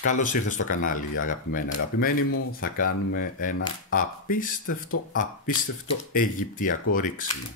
Καλώς ήρθες στο κανάλι αγαπημένη αγαπημένη μου. Θα κάνουμε ένα απίστευτο, απίστευτο αιγυπτιακό ρίξιμο.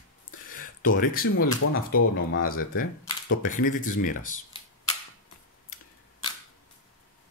Το ρίξιμο λοιπόν αυτό ονομάζεται το παιχνίδι της μοίρας.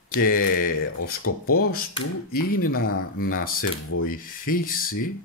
Και ο σκοπός του είναι να, να σε βοηθήσει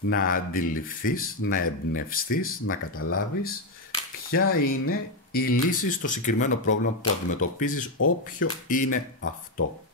να αντιληφθείς, να εμπνευστείς, να καταλάβεις ποια είναι η λύση στο συγκεκριμένο πρόβλημα που αντιμετωπίζεις όποιο είναι αυτό.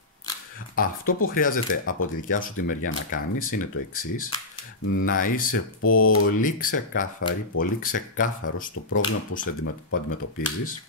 Αυτό που χρειάζεται από τη δικιά σου τη μεριά να κάνεις είναι το εξής, να είσαι πολύ ξεκάθαρη, πολύ ξεκάθαρος στο πρόβλημα που, σε που αντιμετωπίζεις,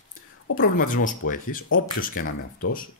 ο προβληματισμός που έχεις, όποιος και να είναι αυτός,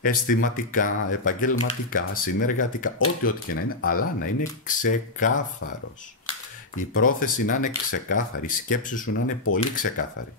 αισθηματικά, επαγγελματικά, συνεργατικά, ό,τι ό,τι και να είναι, αλλά να είναι ξεκάθαρος. Η πρόθεση να είναι ξεκάθαρη, η σκέψη σου να είναι πολύ ξεκάθαρη.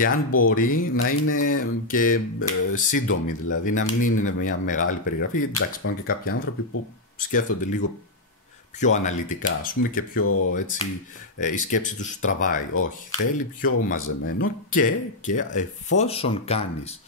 Και αν μπορεί να είναι και ε, σύντομη, δηλαδή να μην είναι μια μεγάλη περιγραφή. Εντάξει, υπάρχουν και κάποιοι άνθρωποι που σκέφτονται λίγο πιο αναλυτικά, ας πούμε, και πιο έτσι ε, η σκέψη τους τραβάει. Όχι, θέλει πιο μαζεμένο και, και εφόσον κάνεις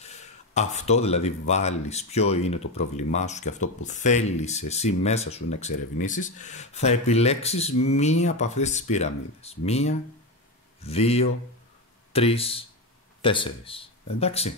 αυτό, δηλαδή βάλεις ποιο είναι το πρόβλημά σου και αυτό που θέλεις εσύ μέσα σου να εξερευνήσεις, θα επιλέξεις μία από αυτές τις πυραμίδες. Μία, δύο, τρεις, τέσσερις. Εντάξει.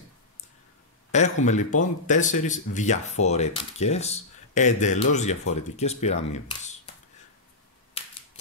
Έχουμε λοιπόν τέσσερις διαφορετικές, εντελώς διαφορετικές πυραμίδες.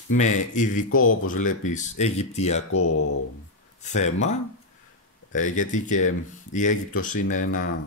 Με ειδικό όπως βλέπεις Αιγυπτιακό θέμα, ε, γιατί και η Αίγυπτος είναι ένα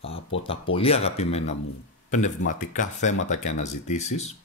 από τα πολύ αγαπημένα μου πνευματικά θέματα και αναζητήσεις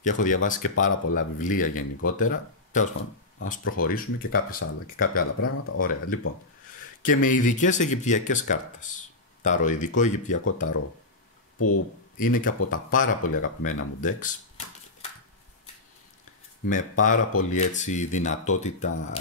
και έχω διαβάσει και πάρα πολλά βιβλία γενικότερα. Τέλος πάντων, ας προχωρήσουμε και, κάποιες άλλα, και κάποια άλλα πράγματα. Ωραία, λοιπόν και με ειδικές Αιγυπτιακές κάρτες. Ταρό, ειδικό Αιγυπτιακό ταρό, που είναι και από τα πάρα πολύ αγαπημένα μου decks, με πάρα πολύ έτσι δυνατότητα,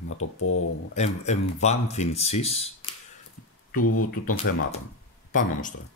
να το πω, εμ, εμβάνθυνσης του, του, των θεμάτων. Πάμε όμως τώρα.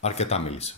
Αρκετά μίλησα.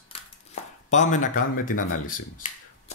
Πάμε να κάνουμε την ανάλυση μας.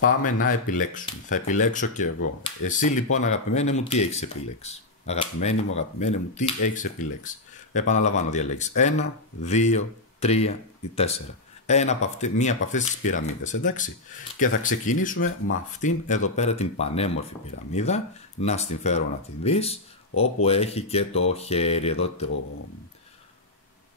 Πάμε να επιλέξουμε. Θα επιλέξω και εγώ. Εσύ λοιπόν αγαπημένε μου τι έχεις επιλέξει; Αγαπημένη μου, αγαπημένη μου, τι έχεις επιλέξει. Επαναλαμβάνω, διαλέξεις. Ένα, δύο, τρία ή τέσσερα. Ένα από αυτή, μία από αυτές τις πυραμίδες, εντάξει. Και θα ξεκινήσουμε με αυτήν εδώ πέρα την πανέμορφη πυραμίδα. Να στην φέρω να την δεις. Όπου έχει και το χέρι εδώ, το,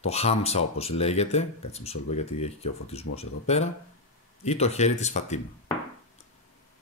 το χάμσα όπως λέγεται. Κάτσε μισό λίγο γιατί έχει και ο φωτισμός εδώ πέρα. Ή το χέρι της Φατίμα.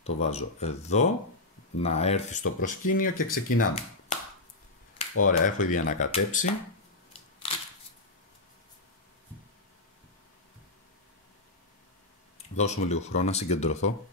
Το βάζω εδώ να έρθει στο προσκήνιο και ξεκινάμε. Ωραία, έχω ήδη ανακατέψει. Δώσουμε λίγο χρόνο να συγκεντρωθώ.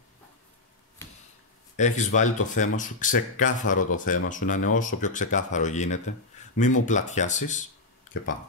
Έχεις βάλει το θέμα σου, ξεκάθαρο το θέμα σου, να είναι όσο πιο ξεκάθαρο γίνεται. Μη μου πλατιάσεις και πάμε.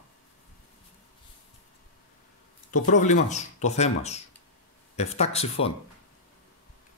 Το πρόβλημά σου, το θέμα σου. Εφτά ξυφών.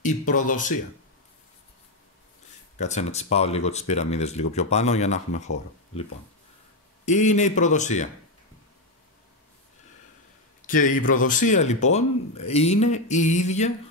Η προδοσία. Κάτσε να τις πάω λίγο τις πυραμίδες λίγο πιο πάνω για να έχουμε χώρο. Λοιπόν, είναι η προδοσία. Και η προδοσία λοιπόν είναι η ίδια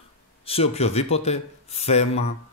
σε οποιοδήποτε θέμα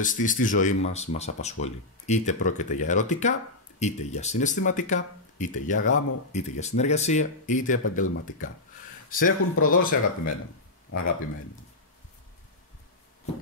στη, στη ζωή μας μας απασχολεί. Είτε πρόκειται για ερωτικά, είτε για συναισθηματικά, είτε για γάμο, είτε για συνεργασία, είτε επαγγελματικά. Σε έχουν προδώσει αγαπημένα αγαπημένοι.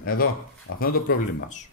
Εδώ, αυτό είναι το πρόβλημά σου.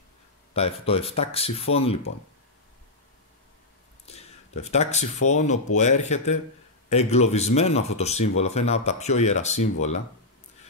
Το 7 ξυφών λοιπόν. Το 7 ξυφών όπου έρχεται εγκλωβισμένο αυτό το σύμβολο, αυτό είναι ένα από τα πιο ιερά σύμβολα,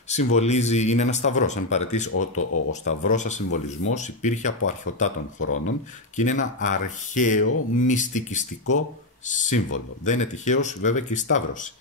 συμβολίζει, είναι ένας σταυρός, αν παρετείς, ο, το, ο, ο σταυρός σαν συμβολισμός υπήρχε από αρχαιοτά των χρόνων και είναι ένα αρχαίο μυστικιστικό σύμβολο. Δεν είναι τυχαίος βέβαια και η σταύρωση.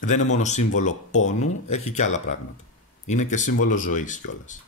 Δεν είναι μόνο σύμβολο πόνου, έχει και άλλα πράγματα. Είναι και σύμβολο ζωής κιόλας.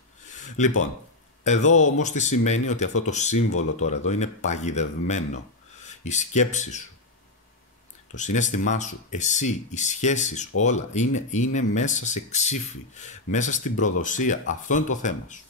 Λοιπόν, εδώ όμως τι σημαίνει ότι αυτό το σύμβολο τώρα εδώ είναι παγιδευμένο. Η σκέψη σου, το συνέστημά σου, εσύ, οι σχέσεις, όλα είναι, είναι μέσα σε ξύφη, μέσα στην προδοσία. Αυτό είναι το θέμα σου.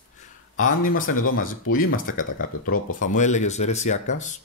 Αν ήμασταν εδώ μαζί, που είμαστε κατά κάποιο τρόπο, θα μου έλεγες ρε Σιακάς,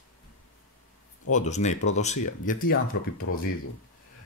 όντως ναι, η προδοσία. Γιατί οι άνθρωποι προδίδουν;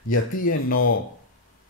Γιατί ενώ,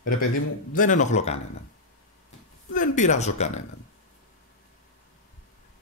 ρε παιδί μου, δεν ενοχλώ κανέναν. Δεν πειράζω κανέναν.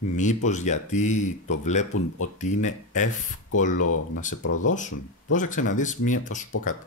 Μήπως γιατί το βλέπουν ότι είναι εύκολο να σε προδώσουν. Πρόσεξε να δεις μία, θα σου πω κάτι.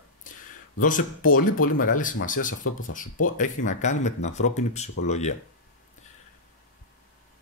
Δώσε πολύ πολύ μεγάλη σημασία σε αυτό που θα σου πω. Έχει να κάνει με την ανθρώπινη ψυχολογία.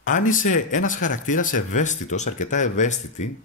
Αν είσαι ένας χαρακτήρας ευαίσθητος, αρκετά ευαίσθητη,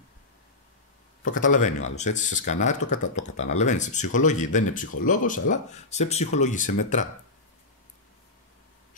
το καταλαβαίνει ο άλλος, έτσι, σε σκανάρει, το, κατα... το καταλαβαίνει, σε ψυχολογεί. Δεν είναι ψυχολόγος, αλλά σε ψυχολογεί, σε μετρά.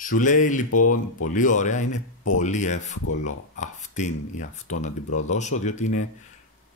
Σου λέει λοιπόν, πολύ ωραία, είναι πολύ εύκολο αυτήν ή αυτό να την προδώσω, διότι είναι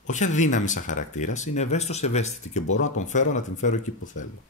όχι αδύναμη σαν χαρακτήρας, είναι ευαίσθητος ευαίσθητη και μπορώ να τον φέρω να την φέρω εκεί που θέλω.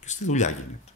Και στη δουλειά γίνεται.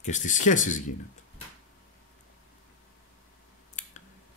Και στις σχέσεις γίνεται.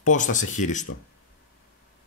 Πώς θα σε χειριστώ.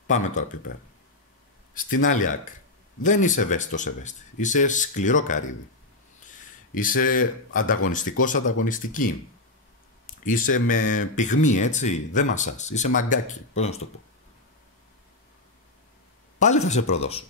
Πάμε τώρα πιο πέρα. Στην άλλη άκρη. Δεν είσαι ευαίσθητος ευαίσθητη. Είσαι σκληρό καρύδι. Είσαι ανταγωνιστικός ανταγωνιστική. Είσαι με πυγμή έτσι. Δεν μασάς. Είσαι μαγκάκι. Πώς να σου το πω. Πάλι θα σε προδώσουν.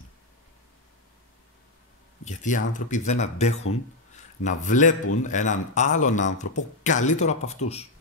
Γιατί οι άνθρωποι δεν αντέχουν να βλέπουν έναν άλλον άνθρωπο καλύτερο από αυτούς.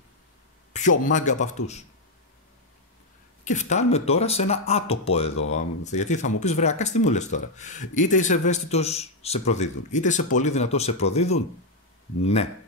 Πιο μάγκα από αυτούς. Και φτάνουμε τώρα σε ένα άτοπο εδώ. Γιατί θα μου πεις βρεακά τι μου λες τώρα. Είτε είσαι ευαίσθητος, σε προδίδουν. Είτε είσαι πολύ δυνατός, σε προδίδουν. Ναι.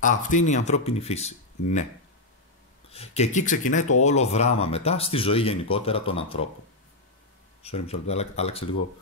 Αυτή είναι η ανθρώπινη φύση. Ναι. Και εκεί ξεκινάει το όλο δράμα μετά στη ζωή γενικότερα των ανθρώπων. Sorry, μισό λεπτό, άλλαξε λίγο.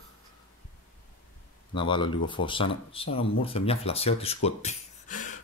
Να βάλω λίγο φως. Σαν, σαν να μου ήρθε μια φλασιά ότι σκοτεί.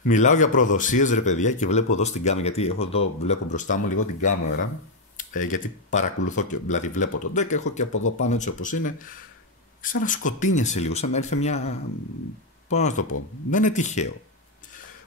Μιλάω για προδοσίες, ρε παιδιά, και βλέπω εδώ στην κάμερα, γιατί έχω εδώ, βλέπω μπροστά μου λίγο την κάμερα, ε, γιατί παρακολουθώ, και, δηλαδή βλέπω τον deck, έχω και από εδώ πάνω έτσι όπως είναι, σαν να σκοτίνιασε λίγο, σαν να έρθει μια. Πώς να το πω, δεν είναι τυχαίο.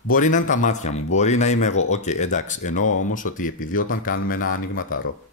Μπορεί να είναι τα μάτια μου, μπορεί να είμαι εγώ. OK, okay, εντάξει. Εννοώ όμως ότι επειδή όταν κάνουμε ένα άνοιγμα ταρό,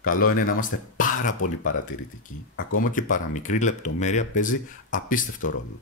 καλό είναι να είμαστε πάρα πολύ παρατηρητικοί. Ακόμα και παραμικρή λεπτομέρεια παίζει απίστευτο ρόλο.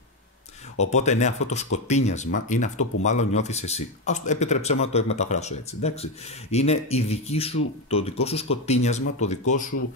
Οπότε ναι, αυτό το σκοτίνιασμα είναι αυτό που μάλλον νιώθεις εσύ. Ας επιτρέψέ να το μεταφράσω έτσι, εντάξει. Είναι η δική σου, το δικό σου σκοτίνιασμα, το δικό σου,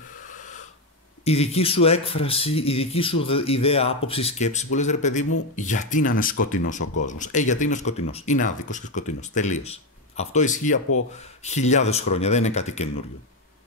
η δική σου έκφραση, η δική σου ιδέα, άποψη, σκέψη που λες ρε παιδί μου, γιατί να είναι σκοτεινός ο κόσμος. Ε, γιατί είναι σκοτεινός; Είναι άδικος και σκοτεινός. Τελείωσε. Αυτό ισχύει από χιλιάδες χρόνια, δεν είναι κάτι καινούριο.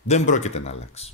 Δεν πρόκειται να αλλάξει.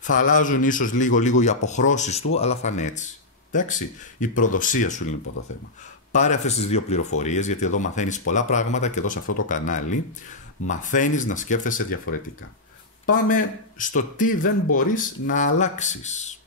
Θα αλλάζουν ίσως λίγο-λίγο οι αποχρώσεις του, αλλά θα είναι έτσι. Εντάξει, η προδοσία σου είναι λοιπόν το θέμα. Πάρε αυτές τις δύο πληροφορίες, γιατί εδώ μαθαίνεις πολλά πράγματα και εδώ σε αυτό το κανάλι μαθαίνεις να σκέφτεσαι διαφορετικά. Πάμε στο τι δεν μπορείς να αλλάξεις.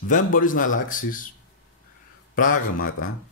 Δεν μπορείς να αλλάξεις πράγματα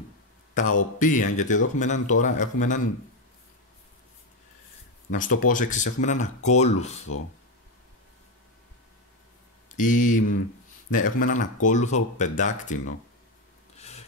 τα οποία, γιατί εδώ έχουμε έναν τώρα, έχουμε έναν, να σου το πω ως εξής, έχουμε έναν ακόλουθο ή ναι, έχουμε έναν ακόλουθο πεντάκτηνο.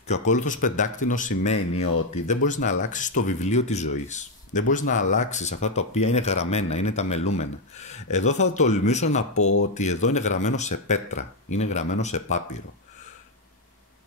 Και ο ακόλουθος πεντάκτηνος σημαίνει ότι δεν μπορείς να αλλάξεις το βιβλίο της ζωής. Δεν μπορείς να αλλάξεις αυτά τα οποία είναι γραμμένα, είναι τα μελούμενα. Εδώ θα τολμήσω να πω ότι εδώ είναι γραμμένο σε πέτρα, είναι γραμμένο σε πάπυρο.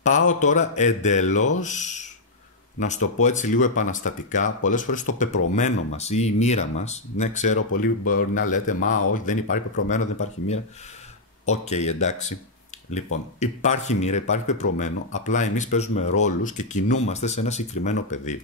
Πάω τώρα εντελώς να σου το πω έτσι λίγο επαναστατικά, πολλές φορές το πεπρωμένο μας ή η μοίρα μας. Ναι, ξέρω, πολλοί μπορεί να λέτε, Μα όχι, δεν υπάρχει πεπρωμένο, δεν υπάρχει μοίρα. Οκ, εντάξει. Λοιπόν, υπάρχει μοίρα, υπάρχει πεπρωμένο, απλά εμείς παίζουμε ρόλους και κινούμαστε σε ένα συγκεκριμένο πεδίο.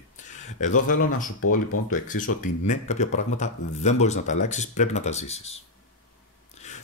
Εδώ θέλω να σου πω λοιπόν το εξής ότι ναι, κάποια πράγματα δεν μπορείς να τα αλλάξεις, πρέπει να τα ζήσεις.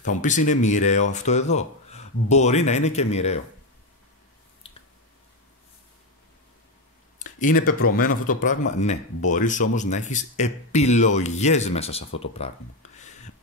Θα μου πεις είναι μοιραίο αυτό εδώ; Μπορεί να είναι και μοιραίο. Είναι πεπρωμένο αυτό το πράγμα; Ναι, μπορείς όμως να έχεις επιλογές μέσα σε αυτό το πράγμα.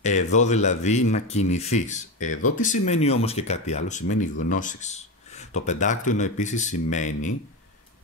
Εδώ δηλαδή να κινηθείς. Εδώ τι σημαίνει όμως και κάτι άλλο, σημαίνει γνώσεις. Το πεντάκτηνο επίσης σημαίνει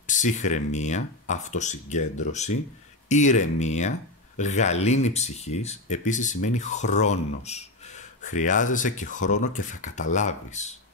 ψυχραιμία, αυτοσυγκέντρωση, ηρεμία, γαλήνη ψυχής, επίσης σημαίνει χρόνος. Χρειάζεσαι και χρόνο και θα καταλάβεις.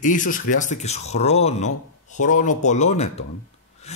Ίσως χρειάζεται και χρόνο, χρόνο πολλών ετών,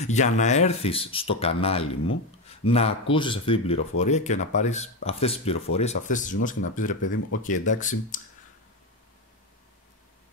για να έρθεις στο κανάλι μου να ακούσεις αυτή την πληροφορία και να πάρεις αυτές τις πληροφορίες, αυτές τις γνώσεις και να πεις ρε παιδί μου, οκ εντάξει,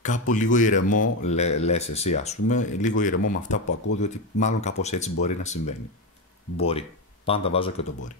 κάπου λίγο ηρεμώ, λε, λες εσύ ας πούμε, λίγο ηρεμώ με αυτά που ακούω, διότι μάλλον κάπως έτσι μπορεί να συμβαίνει. Μπορεί. Πάντα βάζω και το μπορεί.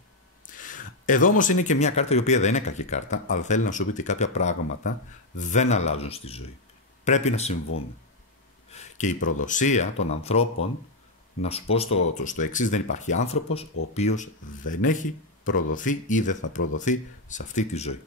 Εδώ όμως είναι και μια κάρτα η οποία δεν είναι κακή κάρτα, αλλά θέλει να σου πει ότι κάποια πράγματα δεν αλλάζουν στη ζωή. Πρέπει να συμβούν. Και η προδοσία των ανθρώπων να σου πω στο, το, στο εξής δεν υπάρχει άνθρωπος ο οποίος δεν έχει προδοθεί ή δεν θα προδοθεί σε αυτή τη ζωή.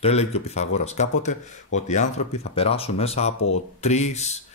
Το έλεγε και ο Πυθαγόρας κάποτε ότι οι άνθρωποι θα περάσουν μέσα από τρεις,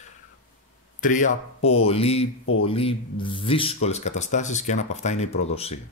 τρία πολύ πολύ δύσκολες καταστάσεις και ένα από αυτά είναι η προδοσία.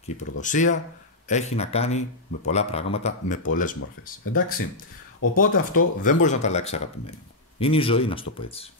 Και η προδοσία έχει να κάνει με πολλά πράγματα, με πολλές μορφές. Εντάξει. Οπότε αυτό δεν μπορείς να τα αλλάξεις αγαπημένη. Είναι η ζωή να σου το πω έτσι.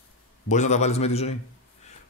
Μπορείς να τα βάλεις με τη ζωή.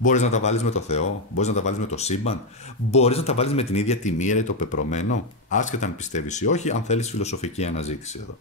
Μπορείς να τα βάλεις με το Θεό, μπορείς να τα βάλεις με το σύμπαν, μπορείς να τα βάλεις με την ίδια τη μοίρα ή το πεπρωμένο, άσχετα αν πιστεύεις ή όχι, αν θέλεις φιλοσοφική αναζήτηση εδώ.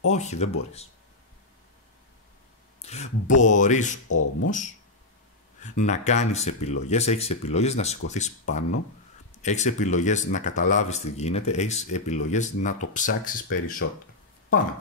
Όχι, δεν μπορείς. Μπορείς όμως να κάνεις επιλογές, έχεις επιλογές να σηκωθείς πάνω, έχεις επιλογές να καταλάβεις τι γίνεται, έχεις επιλογές να το ψάξεις περισσότερο. Πάμε.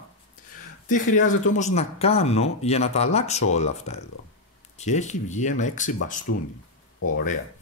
Τι χρειάζεται όμως να κάνω για να τα αλλάξω όλα αυτά εδώ; Και έχει βγει ένα έξι μπαστούνι. Ωραία.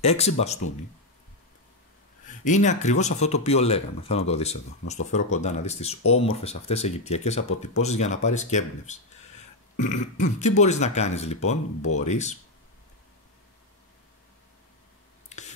Έξι μπαστούνι είναι ακριβώς αυτό το οποίο λέγαμε. Θέλω να το δεις εδώ. Να στο φέρω κοντά να δεις τις όμορφες αυτές αιγυπτιακές αποτυπώσεις για να πάρεις και έμπνευση. Τι μπορείς να κάνεις λοιπόν; Μπορείς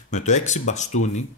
με το έξι μπαστούνι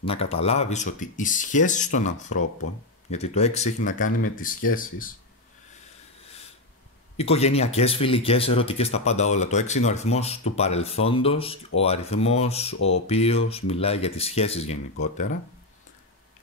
να καταλάβεις ότι οι σχέσεις των ανθρώπων, γιατί το έξι έχει να κάνει με τις σχέσεις, Οικογενειακές, φιλικές, ερωτικές, τα πάντα όλα. Το 6 είναι ο αριθμός του παρελθόντος, ο αριθμός ο οποίος μιλάει για τις σχέσεις γενικότερα.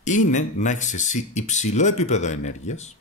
Είναι να έχεις εσύ υψηλό επίπεδο ενέργειας.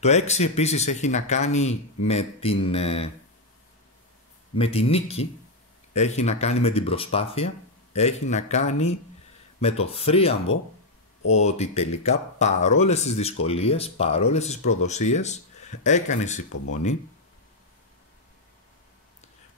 Το 6 επίσης έχει να κάνει με την, ε, με την νίκη, έχει να κάνει με την προσπάθεια, έχει να κάνει με το θρίαμβο ότι τελικά παρόλες τις δυσκολίες, παρόλες τις προδοσίες, έκανες υπομονή,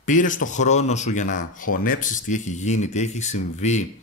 πήρες το χρόνο σου για να χωνέψεις τι έχει γίνει, τι έχει συμβεί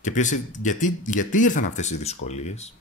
και πήρες, γιατί, γιατί ήρθαν αυτές οι δυσκολίες,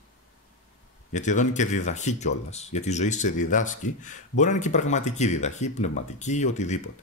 γιατί εδώ είναι και διδαχή κιόλας, γιατί η ζωή σε διδάσκει, μπορεί να είναι και πραγματική διδαχή, πνευματική ή οτιδήποτε.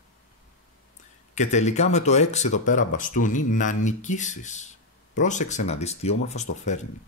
Και τελικά με το έξι εδώ πέρα μπαστούνι να νικήσεις. Πρόσεξε να δεις τι όμορφα στο φέρνει.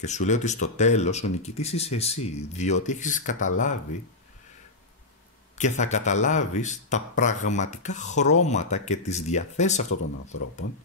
Και σου λέει ότι στο τέλος ο νικητής είσαι εσύ, διότι έχεις καταλάβει και θα καταλάβεις τα πραγματικά χρώματα και τις διαθέσεις αυτών των ανθρώπων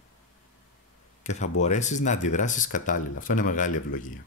και θα μπορέσεις να αντιδράσεις κατάλληλα. Αυτό είναι μεγάλη ευλογία.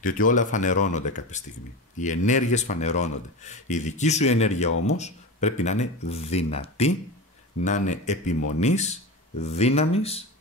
Διότι όλα φανερώνονται κάποια στιγμή. Οι ενέργειες φανερώνονται. Η δική σου ενέργεια όμως πρέπει να είναι δυνατή, να είναι επιμονής, δύναμης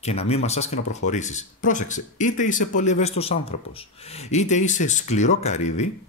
και να μην μασάς και να προχωρήσεις. Πρόσεξε, είτε είσαι πολύ ευαίσθητος άνθρωπος, είτε είσαι σκληρό καρύδι,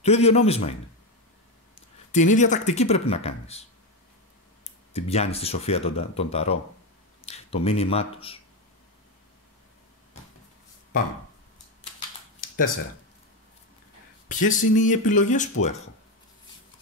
το ίδιο νόμισμα είναι. Την ίδια τακτική πρέπει να κάνεις. Την πιάνεις στη σοφία των, τον ταρό, το μήνυμά τους. Πάμε. Τέσσερα. Ποιες είναι οι επιλογές που έχω;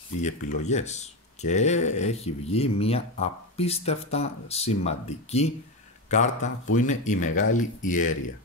Οι επιλογές. Και έχει βγει μια απίστευτα σημαντική κάρτα που είναι η Μεγάλη Ιέρια.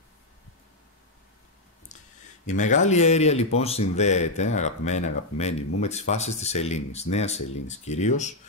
Η Μεγάλη Ιέρια λοιπόν συνδέεται, αγαπημένη αγαπημένη μου, με τις φάσεις της Ελλήνης, Νέας Ελλήνης κυρίως,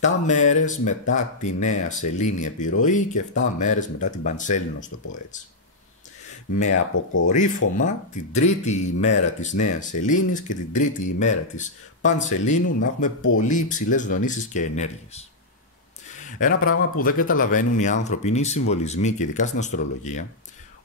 7 ε, μέρες μετά τη Νέα Σελήνη επιρροή και 7 μέρες μετά την Πανσέλινο, το πω έτσι. Με αποκορύφωμα την τρίτη ημέρα της Νέας Σελήνης και την τρίτη ημέρα της Πανσελίνου να έχουμε πολύ υψηλές δονήσεις και ενέργειες. Ένα πράγμα που δεν καταλαβαίνουν οι άνθρωποι είναι οι συμβολισμοί και ειδικά στην αστρολογία,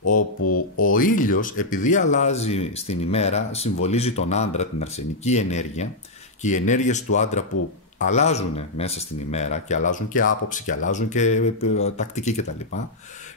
όπου ο ήλιος επειδή αλλάζει στην ημέρα συμβολίζει τον άντρα, την αρσενική ενέργεια και οι ενέργειες του άντρα που αλλάζουν μέσα στην ημέρα και αλλάζουν και άποψη και αλλάζουν και ε, τακτική κτλ.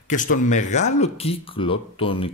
Και στον μεγάλο κύκλο των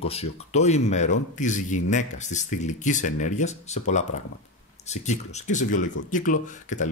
28 ημέρων της γυναίκας, της θηλυκής ενέργειας σε πολλά πράγματα. Σε κύκλος και σε βιολογικό κύκλο κτλ.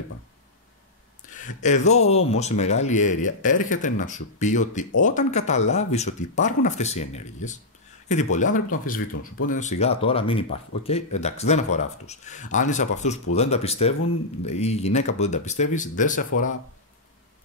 Εδώ όμως η μεγάλη ιέρεια έρχεται να σου πει ότι όταν καταλάβεις ότι υπάρχουν αυτές οι ενέργειες, γιατί πολλοί άνθρωποι το αμφισβητούν. Σου πούνε σιγά τώρα μην υπάρχει. OK, okay, εντάξει, δεν αφορά αυτούς. Αν είσαι από αυτούς που δεν τα πιστεύουν, ή γυναίκα που δεν τα πιστεύεις, δεν σε αφορά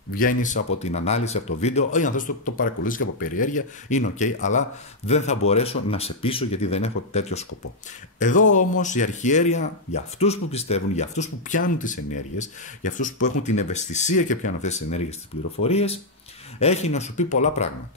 βγαίνεις από την ανάλυση, από το βίντεο, ή αν θες το, το παρακολουθείς και από περιέργεια, είναι ok, αλλά δεν θα μπορέσω να σε πείσω γιατί δεν έχω τέτοιο σκοπό. Εδώ όμως η αρχιέρεια για αυτούς που πιστεύουν, για αυτούς που πιάνουν τις ενέργειες, για αυτούς που έχουν την ευαισθησία και πιάνουν αυτές τις ενέργειες, τις πληροφορίες, έχει να σου πει πολλά πράγματα.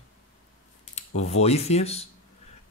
Βοήθειες,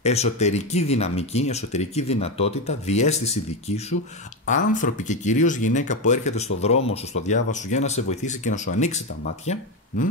εσωτερική δυναμική, εσωτερική δυνατότητα, διέστηση δική σου, άνθρωποι και κυρίως γυναίκα που έρχεται στο δρόμο σου, στο διάβα σου για να σε βοηθήσει και να σου ανοίξει τα μάτια. Μ;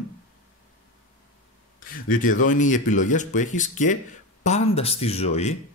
Διότι εδώ είναι οι επιλογές που έχεις και πάντα στη ζωή.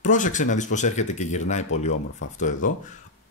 Πρόσεξε να δεις πως έρχεται και γυρνάει πολύ όμορφα αυτό εδώ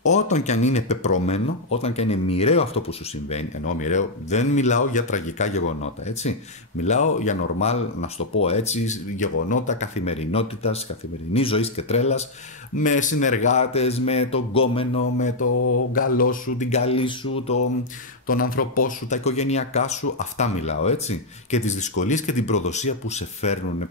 όταν και αν είναι πεπρωμένο, όταν και αν είναι μοιραίο αυτό που σου συμβαίνει, ενώ μοιραίο δεν μιλάω για τραγικά γεγονότα, έτσι. Μιλάω για νορμάλ, να σου το πω έτσι, γεγονότα καθημερινότητας, καθημερινής ζωής και τρέλας, με συνεργάτες, με τον κόμενο, με το καλό σου, την καλή σου, τον, τον άνθρωπό σου, τα οικογενειακά σου, αυτά μιλάω, έτσι. Και τις δυσκολίες και την προδοσία που σε φέρνουν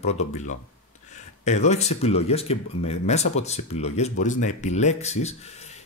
πρώτον πυλών. Εδώ έχεις επιλογές και μέσα από τις επιλογές μπορείς να επιλέξεις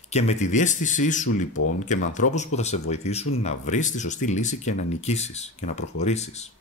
και με τη διέστησή σου λοιπόν και με ανθρώπους που θα σε βοηθήσουν να βρεις τη σωστή λύση και να νικήσεις και να προχωρήσεις.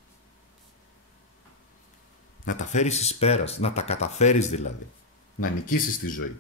Να τα φέρεις εις πέρας, να τα καταφέρεις δηλαδή. Να νικήσεις τη ζωή.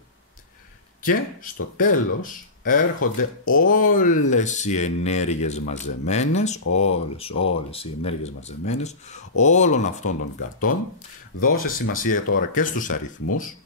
Και στο τέλος έρχονται όλες οι ενέργειες μαζεμένες, όλες, όλες οι ενέργειες μαζεμένες, όλων αυτών των καρτών. Δώσε σημασία τώρα και στους αριθμούς.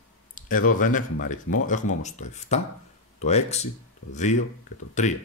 Εδώ δεν έχουμε αριθμό, έχουμε όμως το 7, το 6, το 2 και το 3.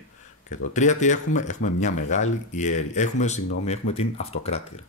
Και το 3 τι έχουμε, έχουμε μια μεγάλη ιέρη. Έχουμε, συγγνώμη, έχουμε την αυτοκράτηρα.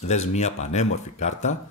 Δες μια πανέμορφη κάρτα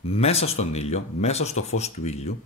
μέσα στον ήλιο, μέσα στο φως του ήλιου,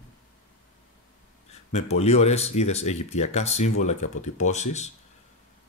με πολύ ωραίες είδες αιγυπτιακά σύμβολα και αποτυπώσεις,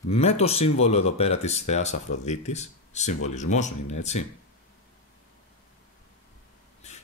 με το σύμβολο εδώ πέρα της θεάς Αφροδίτης, συμβολισμός είναι έτσι.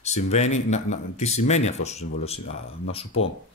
Συμβαίνει, να, να, τι σημαίνει αυτό ο σύμβολος, να σου πω.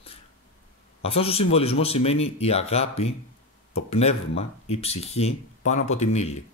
Αυτός ο συμβολισμός σημαίνει η αγάπη, το πνεύμα, η ψυχή πάνω από την ύλη.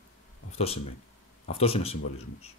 Αυτό σημαίνει. Αυτός είναι ο συμβολισμός.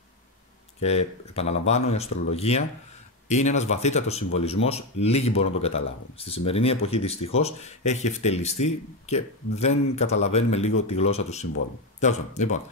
Και επαναλαμβάνω, η αστρολογία είναι ένας βαθύτατος συμβολισμός, λίγοι μπορούν να τον καταλάβουν. Στη σημερινή εποχή δυστυχώς έχει ευτελιστεί και δεν καταλαβαίνουμε λίγο τη γλώσσα του συμβόλου. Τέλος λοιπόν,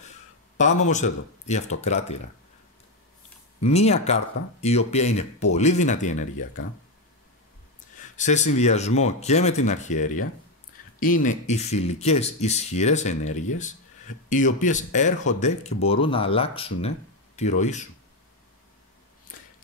πάμε όμως εδώ. Η αυτοκράτηρα. Μία κάρτα η οποία είναι πολύ δυνατή ενεργειακά, σε συνδυασμό και με την αρχιέρεια είναι οι θηλυκές ισχυρές ενέργειες οι οποίες έρχονται και μπορούν να αλλάξουν τη ροή σου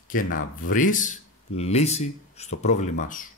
και να βρεις λύση στο πρόβλημά σου.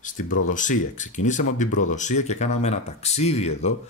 Στην προδοσία. Ξεκινήσαμε από την προδοσία και κάναμε ένα ταξίδι εδώ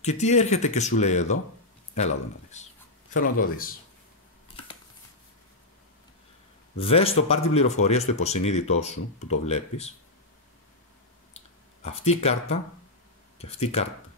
και τι έρχεται και σου λέει εδώ; Έλα εδώ να δεις. Θέλω να το δεις. Δες το, πάρ την πληροφορία στο υποσυνείδητό σου που το βλέπεις. Αυτή η κάρτα και αυτή η κάρτα.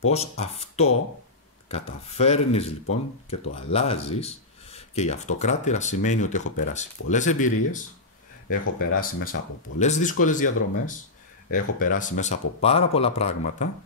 Πώς αυτό καταφέρνεις λοιπόν και το αλλάζεις και η αυτοκράτηρα σημαίνει ότι έχω περάσει πολλές εμπειρίες, έχω περάσει μέσα από πολλές δύσκολες διαδρομές, έχω περάσει μέσα από πάρα πολλά πράγματα,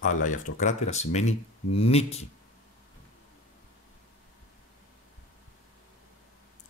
αλλά η αυτοκράτηρα σημαίνει νίκη.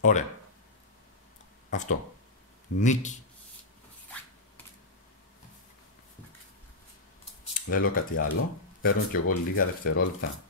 Ωραία. Αυτό. Νίκη. Δεν λέω κάτι άλλο. Παίρνω κι εγώ λίγα δευτερόλεπτα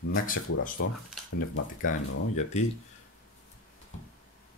να ξεκουραστώ. Πνευματικά εννοώ, γιατί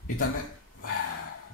ήταν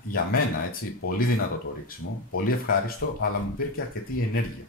για μένα έτσι πολύ δυνατό το ρίξιμο, πολύ ευχάριστο, αλλά μου πήρε και αρκετή ενέργεια.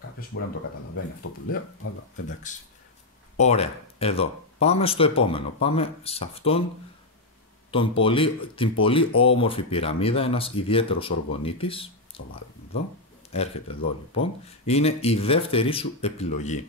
Κάποιος μπορεί να το καταλαβαίνει αυτό που λέω, αλλά εντάξει. Ωραία, εδώ. Πάμε στο επόμενο. Πάμε σε αυτόν τον πολύ, την πολύ όμορφη πυραμίδα, ένας ιδιαίτερος οργονίτης, το βάλουμε εδώ, έρχεται εδώ λοιπόν, είναι η δεύτερη σου επιλογή.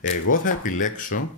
Εγώ θα επιλέξω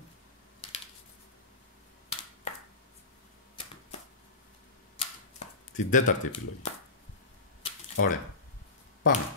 την τέταρτη επιλογή. Ωραία. Πάμε.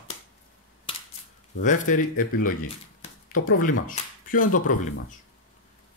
Δεύτερη επιλογή. Το πρόβλημά σου. Ποιο είναι το πρόβλημά σου;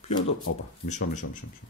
Ποιο είναι το... Όπα, μισό, μισό, μισό. μισό.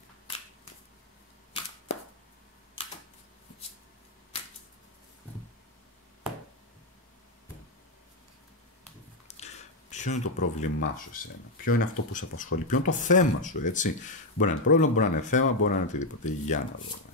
Ποιο είναι το πρόβλημά σου εσένα, ποιο είναι αυτό που σε απασχολεί, ποιο είναι το θέμα σου, έτσι; Μπορεί να είναι πρόβλημα, μπορεί να είναι θέμα, μπορεί να είναι οτιδήποτε. Για να δούμε.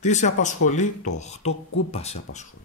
Τι σε απασχολεί, το 8 κούπα σε απασχολεί.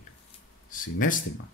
Συνέστημα.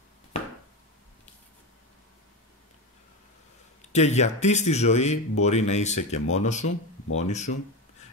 Και γιατί στη ζωή μπορεί να είσαι και μόνος σου, μόνη σου,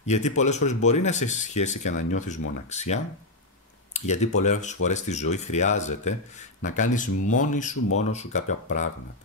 γιατί πολλές φορές μπορεί να είσαι σε σχέση και να νιώθεις μοναξιά, γιατί πολλές φορές στη ζωή χρειάζεται να κάνεις μόνη σου, μόνος σου κάποια πράγματα.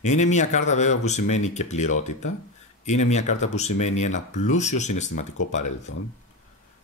Είναι μια κάρτα βέβαια που σημαίνει και πληρότητα, Είναι μια κάρτα που σημαίνει ένα πλούσιο συναισθηματικό παρελθόν.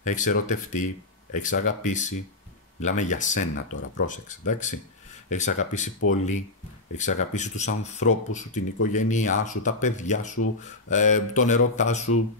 Έχεις ερωτευτεί, έχεις αγαπήσει. Μιλάμε για σένα τώρα, πρόσεξε, εντάξει. Έχεις αγαπήσει πολύ, έχεις αγαπήσει τους ανθρώπους σου, την οικογένειά σου, τα παιδιά σου, ε, τον ερωτά σου,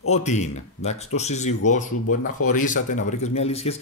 ό,τι είναι. Εντάξει, το σύζυγό σου, μπορεί να χωρίσατε, να βρήκες μια λύση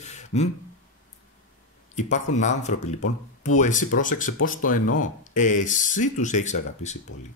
Υπάρχουν άνθρωποι λοιπόν που εσύ πρόσεξε πώς το εννοώ. Εσύ τους έχεις αγαπήσει πολύ.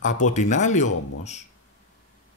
Από την άλλη όμως,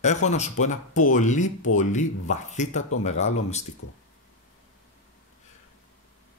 έχω να σου πω ένα πολύ πολύ βαθύτατο μεγάλο μυστικό.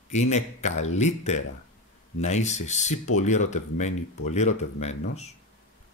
Είναι καλύτερα να είσαι εσύ πολύ ερωτευμένη, πολύ ερωτευμένος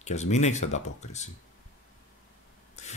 και ας μην έχεις ανταπόκριση.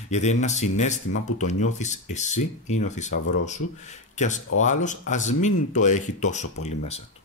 Γιατί είναι ένα συνέστημα που το νιώθεις εσύ, είναι ο θησαυρό σου και ο άλλος ας μην το έχει τόσο πολύ μέσα του.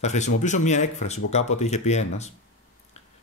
Θα χρησιμοποιήσω μία έκφραση που κάποτε είχε πει ένας.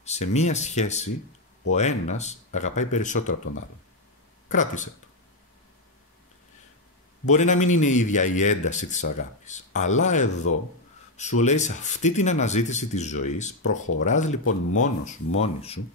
Σε μία σχέση ο ένας αγαπάει περισσότερο από τον άλλο. Κράτησε το. Μπορεί να μην είναι η ίδια η ένταση της αγάπης. Αλλά εδώ σου λέει σε αυτή την αναζήτηση της ζωής προχωράς λοιπόν μόνος, μόνη σου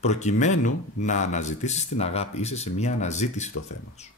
προκειμένου να αναζητήσεις την αγάπη. Είσαι σε μια αναζήτηση το θέμα σου.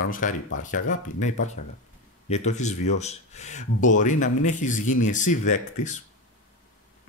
Παραδείγματος χάρη, υπάρχει αγάπη. Ναι, υπάρχει αγάπη. Γιατί το έχεις βιώσει. Μπορεί να μην έχεις γίνει εσύ δέκτης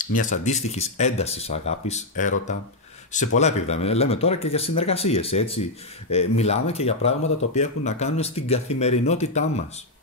μιας αντίστοιχης έντασης αγάπης, έρωτα, σε πολλά επίπεδα. Λέμε τώρα και για συνεργασίες, έτσι. Ε, μιλάμε και για πράγματα τα οποία έχουν να κάνουν στην καθημερινότητά μας.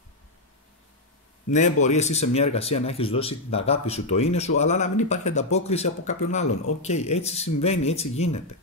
Ναι, μπορεί εσύ σε μια εργασία να έχεις δώσει την αγάπη σου, το είναι σου, αλλά να μην υπάρχει ανταπόκριση από κάποιον άλλον. OK, okay, έτσι συμβαίνει, έτσι γίνεται.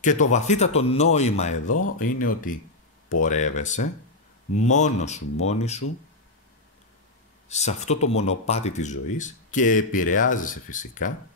Και το βαθύτατο νόημα εδώ είναι ότι πορεύεσαι μόνος σου, μόνη σου σε αυτό το μονοπάτι της ζωής και επηρεάζεσαι φυσικά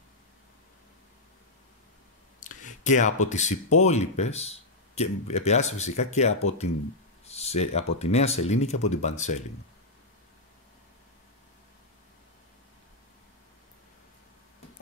και από τις υπόλοιπες και επηρεάζεσαι φυσικά και από την, από τη Νέα Σελήνη και από την Πανσέλινη.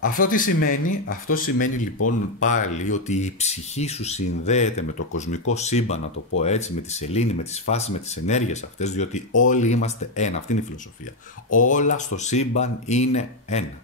Αυτό τι σημαίνει, αυτό σημαίνει λοιπόν πάλι ότι η ψυχή σου συνδέεται με το κοσμικό σύμπαν, να το πω έτσι, με τη σελήνη, με τις φάσεις, με τις ενέργειες αυτές, διότι όλοι είμαστε ένα, αυτή είναι η φιλοσοφία. Όλα στο σύμπαν είναι ένα.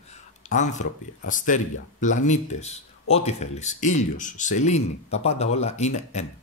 Άνθρωποι, αστέρια, πλανήτες, ό,τι θέλεις, ήλιος, σελήνη, τα πάντα όλα είναι ένα.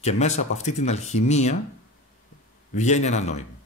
Και μέσα από αυτή την αλχημία βγαίνει ένα νόημα.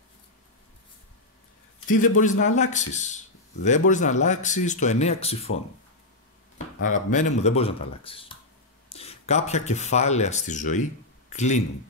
Τι δεν μπορείς να αλλάξεις. Δεν μπορείς να αλλάξεις το εννέα ξυφών. Αγαπημένε μου δεν μπορείς να τα αλλάξεις. Κάποια κεφάλαια στη ζωή κλείνουν.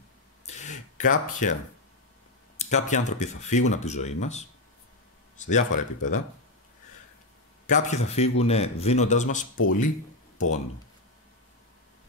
Κάποια, κάποιοι άνθρωποι θα φύγουν από τη ζωή μας σε διάφορα επίπεδα. Κάποιοι θα φύγουν δίνοντάς μας πολύ πόνο.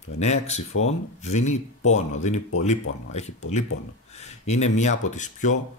Το εννέα ξυφών δίνει πόνο, δίνει πολύ πόνο, έχει πολύ πόνο. Είναι μία από τις πιο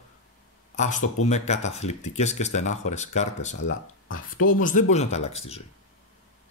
ας το πούμε καταθλιπτικές και στενάχωρες κάρτες, αλλά αυτό όμως δεν μπορεί να τα αλλάξει τη ζωή.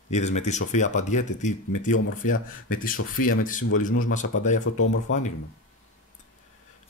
Είδες με τι σοφία απαντιέται, τι, με τι όμορφια, με τι σοφία, με τις συμβολισμούς μας απαντάει αυτό το όμορφο άνοιγμα.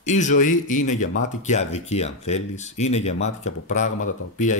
Η ζωή είναι γεμάτη και αδικία αν θέλεις, είναι γεμάτη και από πράγματα τα οποία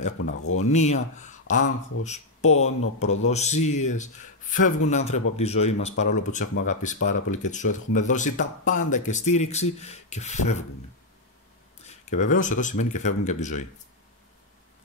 έχουν αγωνία, άγχος, πόνο, προδοσίες, φεύγουν άνθρωποι από τη ζωή μας παρόλο που τους έχουμε αγαπήσει πάρα πολύ και τους έχουμε δώσει τα πάντα και στήριξη και φεύγουν. Και βεβαίως εδώ σημαίνει και φεύγουν και από τη ζωή.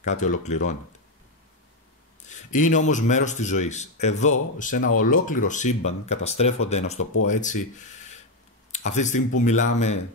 Κάτι ολοκληρώνεται. Είναι όμως μέρος της ζωής. Εδώ, σε ένα ολόκληρο σύμπαν, καταστρέφονται, να σου το πω έτσι, αυτή τη στιγμή που μιλάμε,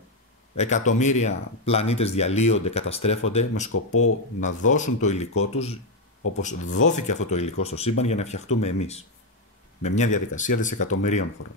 εκατομμύρια πλανήτες διαλύονται, καταστρέφονται, με σκοπό να δώσουν το υλικό τους, όπως δόθηκε αυτό το υλικό στο σύμπαν, για να φτιαχτούμε εμείς. Με μια διαδικασία δισεκατομμυρίων χρόνων.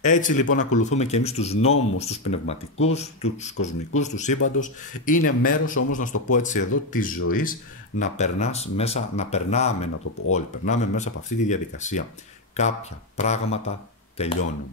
Έτσι λοιπόν ακολουθούμε και εμείς τους νόμους, τους πνευματικούς, τους κοσμικούς, τους σύμπαντος. Είναι μέρος όμως, να σου το πω έτσι εδώ, της ζωής να, περνάς μέσα, να περνάμε, να το πω όλοι, περνάμε μέσα από αυτή τη διαδικασία. Κάποια πράγματα τελειώνουν.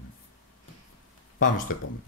Πάμε στο επόμενο.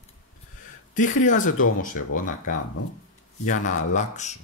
Τι χρειάζεται όμως εγώ να κάνω για να αλλάξω;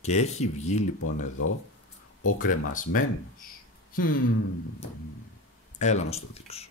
Και έχει βγει λοιπόν εδώ ο κρεμασμένος. Έλα να σου το δείξω.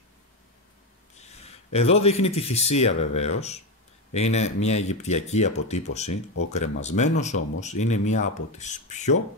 Εδώ δείχνει τη θυσία βεβαίως. Είναι μια Αιγυπτιακή αποτύπωση. Ο κρεμασμένος όμως είναι μια από τις πιο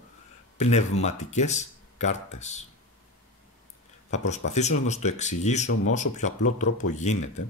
πνευματικές κάρτες. Θα προσπαθήσω να το εξηγήσω με όσο πιο απλό τρόπο γίνεται,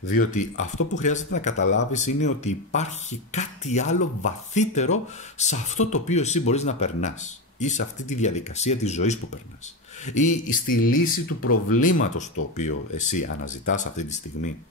Διότι αυτό που χρειάζεται να καταλάβεις είναι ότι υπάρχει κάτι άλλο βαθύτερο σε αυτό το οποίο εσύ μπορείς να περνάς ή σε αυτή τη διαδικασία της ζωής που περνάς ή στη λύση του προβλήματος το οποίο εσύ αναζητάς αυτή τη στιγμή.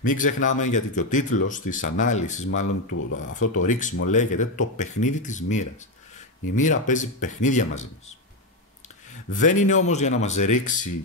Μην ξεχνάμε γιατί και ο τίτλος της ανάλυσης, μάλλον του, αυτό το ρίξιμο λέγεται το παιχνίδι της μοίρας. Η μοίρα παίζει παιχνίδια μαζί μας. Δεν είναι όμως για να μας ρίξει,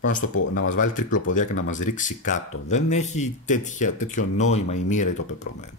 να, το πω, να μας βάλει τριπλοποδιά και να μας ρίξει κάτω. Δεν έχει τέτοια, τέτοιο νόημα η μοίρα ή το πεπρωμένο.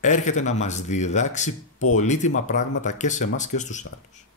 Έρχεται να μας διδάξει πολύτιμα πράγματα και σε εμάς και στους άλλους.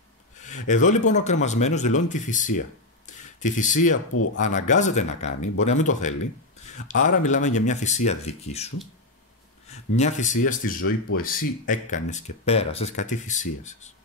Εδώ λοιπόν ο κρεμασμένος δηλώνει τη θυσία. Τη θυσία που αναγκάζεται να κάνει, μπορεί να μην το θέλει, άρα μιλάμε για μια θυσία δική σου, μια θυσία στη ζωή που εσύ έκανες και πέρασες, κάτι θυσίασες.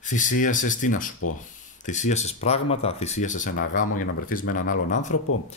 Θυσίασες τι να σου πω, θυσίασες πράγματα, θυσίασες ένα γάμο για να βρεθείς με έναν άλλον άνθρωπο,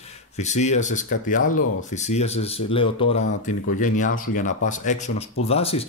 θυσίασες κάτι άλλο, θυσίασες λέω τώρα την οικογένειά σου για να πας έξω να σπουδάσεις,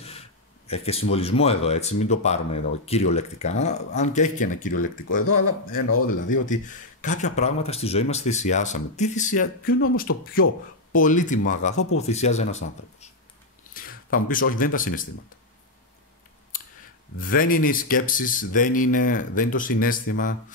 έχει και συμβολισμό εδώ, έτσι, μην το πάρουμε εδώ κυριολεκτικά, αν και έχει και ένα κυριολεκτικό εδώ, αλλά εννοώ δηλαδή ότι κάποια πράγματα στη ζωή μας θυσιάσαμε. Τι θυσια... Ποιο είναι όμως το πιο πολύτιμο αγαθό που θυσιάζει ένας άνθρωπος; Θα μου πεις, όχι, δεν είναι τα συναισθήματα. Δεν είναι οι σκέψεις, δεν είναι, δεν είναι το συνέστημα,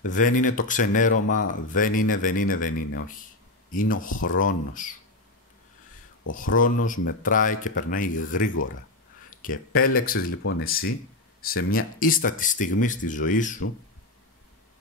δεν είναι το ξενέρωμα, δεν είναι, δεν είναι, δεν είναι, όχι. Είναι ο χρόνος. Ο χρόνος μετράει και περνάει γρήγορα. Και επέλεξες λοιπόν εσύ σε μια ίστατη στιγμή στη ζωή σου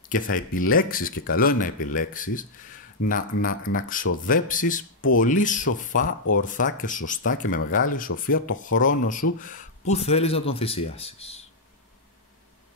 και θα επιλέξεις και καλό είναι να επιλέξεις να, να, να ξοδέψεις πολύ σοφά, ορθά και σωστά και με μεγάλη σοφία το χρόνο σου που θέλεις να τον θυσιάσεις.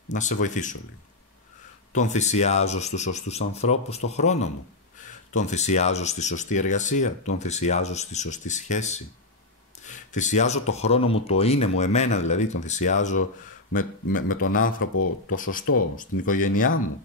Να σε βοηθήσω λίγο. Τον θυσιάζω στους σωστούς ανθρώπους το χρόνο μου. Τον θυσιάζω στη σωστή εργασία. Τον θυσιάζω στη σωστή σχέση. Θυσιάζω το χρόνο μου, το είναι μου, εμένα δηλαδή, τον θυσιάζω με, με, τον άνθρωπο το σωστό, στην οικογένειά μου.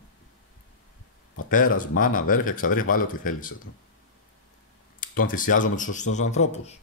Πατέρας, μάνα, αδέρφια, ξαδέρφια, βάλε ό,τι θέλεις εδώ. Τον θυσιάζω με τους σωστούς ανθρώπους.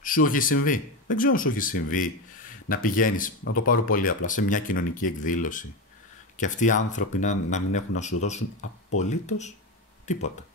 Σου έχει συμβεί. Δεν ξέρω αν σου έχει συμβεί να πηγαίνεις, να το πάρω πολύ απλά, σε μια κοινωνική εκδήλωση και αυτοί οι άνθρωποι να, να μην έχουν να σου δώσουν απολύτως τίποτα.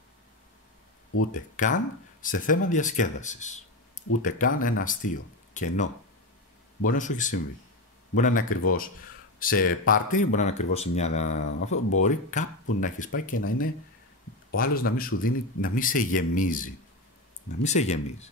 Ούτε καν σε θέμα διασκέδασης. Ούτε καν ένα αστείο. Κενό. Μπορεί να σου έχει συμβεί. Μπορεί να είναι ακριβώς σε πάρτι, μπορεί να είναι ακριβώς σε μια. Αυτό μπορεί κάπου να έχεις πάει και να είναι ο άλλος να μην σου δίνει, να μην σε γεμίζει. Να μην σε γεμίζει.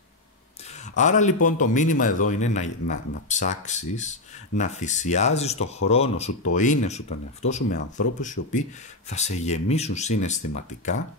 Άρα λοιπόν το μήνυμα εδώ είναι να, να, να ψάξεις, να θυσιάζεις το χρόνο σου, το είναι σου, τον εαυτό σου με ανθρώπους οι οποίοι θα σε γεμίσουν συναισθηματικά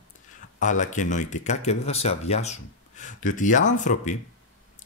αλλά και νοητικά και δεν θα σε αδειάσουν. Διότι οι άνθρωποι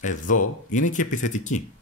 εδώ είναι και επιθετικοί.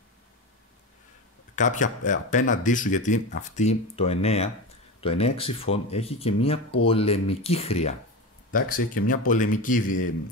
Κάποια ε, απέναντί σου, γιατί αυτή το 9, το 9 ξυφών έχει και μια πολεμική χρειά. Εντάξει, έχει και μια πολεμική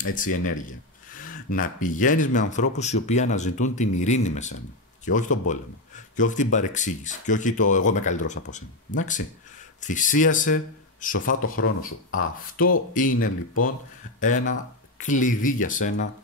έτσι, ενέργεια. Να πηγαίνεις με ανθρώπους οι οποίοι αναζητούν την ειρήνη με σένα και όχι τον πόλεμο και όχι την παρεξήγηση και όχι το εγώ είμαι καλύτερος από σένα. Εντάξει, θυσίασε σοφά το χρόνο σου. Αυτό είναι λοιπόν ένα κλειδί για σένα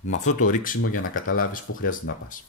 με αυτό το ρίξιμο για να καταλάβεις που χρειάζεται να πας.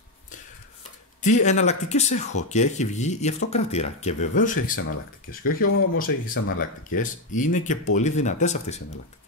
Τι εναλλακτικές έχω και έχει βγει η αυτοκρατήρα. Και βεβαίως έχεις εναλλακτικές. Και όχι όμως έχεις εναλλακτικές, είναι και πολύ δυνατές αυτές οι εναλλακτικές.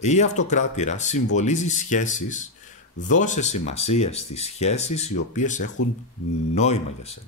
Η αυτοκράτηρα συμβολίζει σχέσεις, δώσε σημασία στις σχέσεις οι οποίες έχουν νόημα για σένα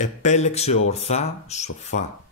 επέλεξε ορθά σοφά.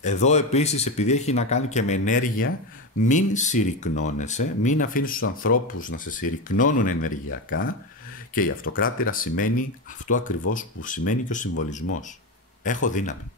Εδώ επίσης επειδή έχει να κάνει και με ενέργεια μην συρρυκνώνεσαι, μην αφήνεις τους ανθρώπους να σε συρρυκνώνουν ενεργειακά και η αυτοκράτηρα σημαίνει αυτό ακριβώς που σημαίνει και ο συμβολισμός. Έχω δύναμη.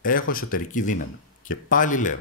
Έχω εσωτερική δύναμη. Και πάλι λέω,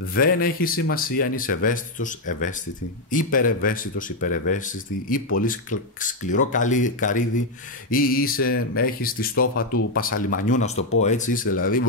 δεν έχει σημασία αν είσαι ευαίσθητος, ευαίσθητη, υπερευαίσθητος, υπερευαίσθητη ή πολύ σκληρό καρύδι ή είσαι, έχεις τη στόφα του πασαλιμανιού να σου το πω έτσι, είσαι δηλαδή...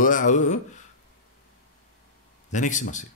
Δεν έχει σημασία.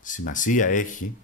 Σημασία έχει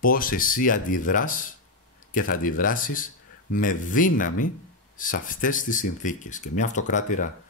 πώς εσύ αντιδράς και θα αντιδράσεις με δύναμη σε αυτές τις συνθήκες. Και μια αυτοκράτηρα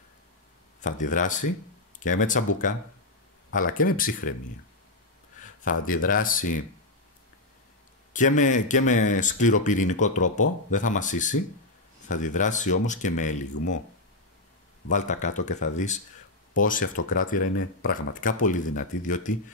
θα αντιδράσει και με τσαμπούκα αλλά και με ψυχραιμία. Θα αντιδράσει και με, και με σκληροπυρηνικό τρόπο, δεν θα μασίσει, θα αντιδράσει όμως και με ελιγμό. Βάλ τα κάτω και θα δεις πως η αυτοκράτηρα είναι πραγματικά πολύ δυνατή διότι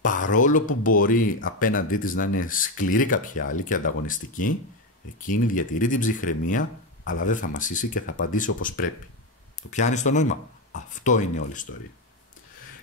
παρόλο που μπορεί απέναντί της να είναι σκληρή κάποια άλλη και ανταγωνιστική εκείνη διατηρεί την ψυχραιμία αλλά δεν θα μασίσει και θα απαντήσει όπως πρέπει. Το πιάνεις το νόημα. Αυτό είναι όλη η ιστορία.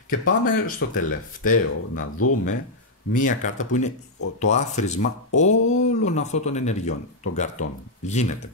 Και πάμε στο τελευταίο να δούμε μία κάρτα που είναι το άθροισμα όλων αυτών των ενεργειών, των καρτών. Γίνεται.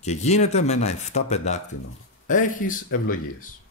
Και γίνεται με ένα 7 πεντάκτηνο. Έχεις ευλογίες.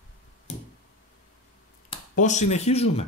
Πώς συνεχίζουμε;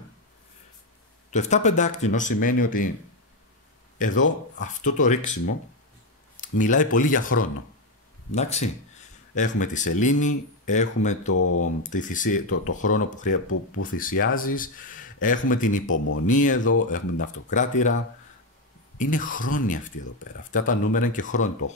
Το 7 πεντάκτηνο σημαίνει ότι εδώ αυτό το ρίξιμο μιλάει πολύ για χρόνο. Εντάξει. Έχουμε τη σελήνη, έχουμε το, τη το, το χρόνο που, που, που θυσιάζεις, έχουμε την υπομονή εδώ, έχουμε την αυτοκράτηρα. Είναι χρόνια αυτή εδώ πέρα. Αυτά τα νούμερα είναι και χρόνια. Το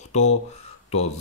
8, το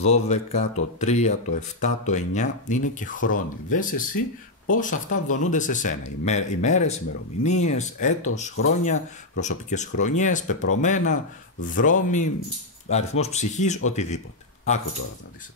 12, το 3, το 7, το 9 είναι και χρόνοι. Δες εσύ πώς αυτά δονούνται σε σένα. Οι, μέ, οι μέρες, ημερομηνίες, έτος, χρόνια, προσωπικές χρονιές, πεπρωμένα, δρόμοι, αριθμός ψυχής, οτιδήποτε. Άκου τώρα να δεις.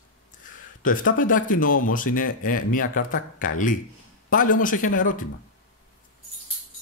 Το 7 πεντάκτηνο όμως είναι ε, μια κάρτα καλή. Πάλι όμως έχει ένα ερώτημα.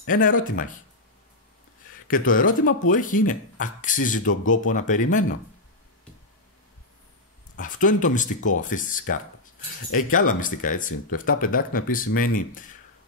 Ένα ερώτημα έχει. Και το ερώτημα που έχει είναι αξίζει τον κόπο να περιμένω; Αυτό είναι το μυστικό αυτής της κάρτας. Έχει και άλλα μυστικά έτσι. Το 7 πεντάκτηνο επίσης σημαίνει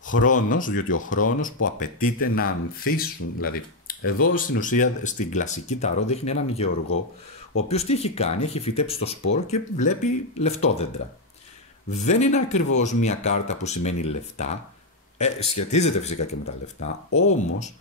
χρόνος, διότι ο χρόνος που απαιτείται να ανθίσουν, δηλαδή εδώ στην ουσία στην κλασική ταρό δείχνει έναν γεωργό ο οποίος τι έχει κάνει, έχει φυτέψει το σπόρο και βλέπει λεφτόδεντρα. Δεν είναι ακριβώς μια κάρτα που σημαίνει λεφτά, ε, σχετίζεται φυσικά και με τα λεφτά, όμως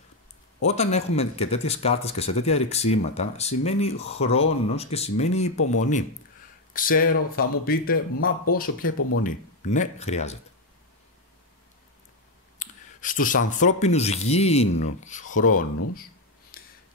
όταν έχουμε και τέτοιες κάρτες και σε τέτοια ρηξίματα σημαίνει χρόνος και σημαίνει υπομονή. Ξέρω, θα μου πείτε, μα πόσο πια υπομονή. Ναι, χρειάζεται. Στους ανθρώπινους γήινους χρόνους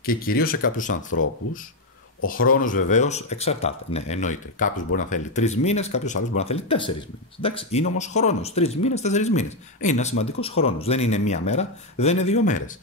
και κυρίως σε κάποιους ανθρώπους ο χρόνος βεβαίως εξαρτάται. Ναι, εννοείται. Κάποιος μπορεί να θέλει τρεις μήνες, κάποιος άλλος μπορεί να θέλει τέσσερις μήνες. Εντάξει, είναι όμως χρόνος. Τρεις μήνες, τέσσερις μήνες. Είναι ένας σημαντικός χρόνος. Δεν είναι μία μέρα, δεν είναι δύο μέρες.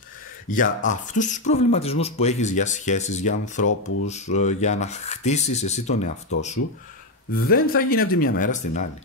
Για αυτούς τους προβληματισμούς που έχεις για σχέσεις, για ανθρώπους, ε, για να χτίσεις εσύ τον εαυτό σου, δεν θα γίνει από τη μία μέρα στην άλλη.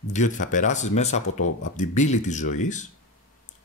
Διότι θα περάσεις μέσα από, το, από την πύλη της ζωής,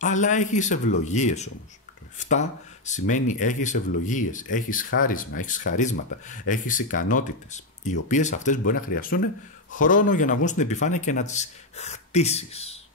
αλλά έχεις ευλογίες όμως. Το 7 σημαίνει έχεις ευλογίες, έχεις χάρισμα, έχεις χαρίσματα, έχεις ικανότητες, οι οποίες αυτές μπορεί να χρειαστούν χρόνο για να βγουν στην επιφάνεια και να τις χτίσεις.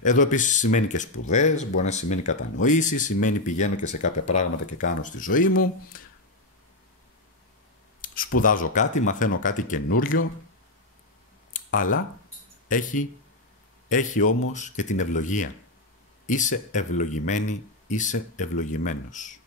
Εδώ επίσης σημαίνει και σπουδές, μπορεί να σημαίνει κατανοήσεις, σημαίνει πηγαίνω και σε κάποια πράγματα και κάνω στη ζωή μου, σπουδάζω κάτι, μαθαίνω κάτι καινούριο, αλλά έχει, έχει όμως και την ευλογία. Είσαι ευλογημένη είσαι ευλογημένος.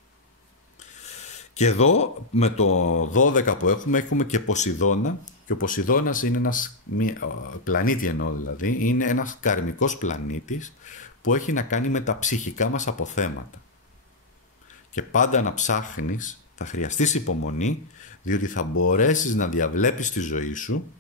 Και εδώ με το 12 που έχουμε έχουμε και Ποσειδώνα και ο Ποσειδώνας είναι ένας πλανήτη εννοώ δηλαδή, είναι ένας καρμικός πλανήτης που έχει να κάνει με τα ψυχικά μας αποθέματα. Και πάντα να ψάχνεις θα χρειαστείς υπομονή διότι θα μπορέσεις να διαβλέπεις τη ζωή σου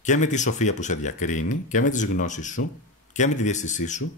και με τη σοφία που σε διακρίνει και με τις γνώσεις σου και με τη διαστησή σου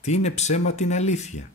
τι είναι ψέμα, τι είναι αλήθεια.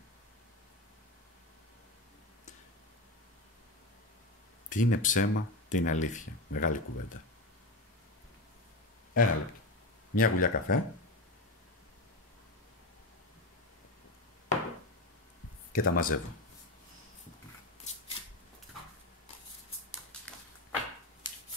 Τι είναι ψέμα, τι είναι αλήθεια. Μεγάλη κουβέντα. Ένα λεπτό. Μια γουλιά καφέ. Και τα μαζεύω.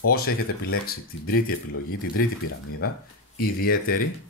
Όσοι έχετε επιλέξει την τρίτη επιλογή, την τρίτη πυραμίδα, ιδιαίτερη,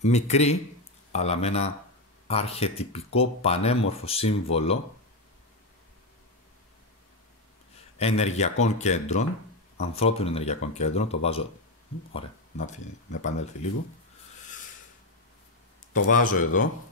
μικρή, αλλά με ένα αρχετυπικό πανέμορφο σύμβολο ενεργειακών κέντρων, ανθρώπινων ενεργειακών κέντρων, το βάζω, ωραία, να, να επανέλθει λίγο, το βάζω εδώ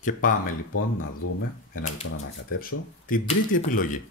και πάμε λοιπόν να δούμε, ένα λεπτό να ανακατέψω, την τρίτη επιλογή.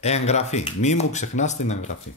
Εγγραφή. Μη μου ξεχνάς την εγγραφή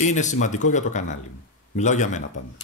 είναι σημαντικό για το κανάλι μου. Μιλάω για μένα πάντα.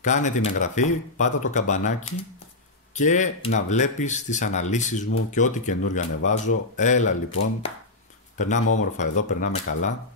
Κάνε την εγγραφή, πάτα το καμπανάκι και να βλέπεις τις αναλύσεις μου και ό,τι καινούργιο ανεβάζω. Έλα λοιπόν, περνάμε όμορφα εδώ, περνάμε καλά.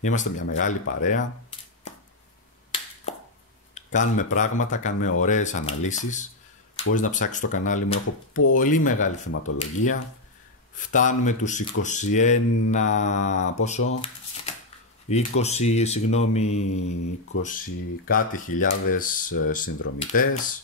Είμαστε μια μεγάλη παρέα. Κάνουμε πράγματα, κάνουμε ωραίες αναλύσεις. Μπορείς να ψάξεις το κανάλι μου, έχω πολύ μεγάλη θεματολογία. Φτάνουμε τους 21, πόσο, 20, συγγνώμη, 20 κάτι χιλιάδες ε, συνδρομητές.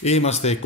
Είμαστε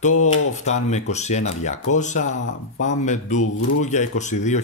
21%, φτάνουμε 21.200, πάμε ντουγρού για 22.000.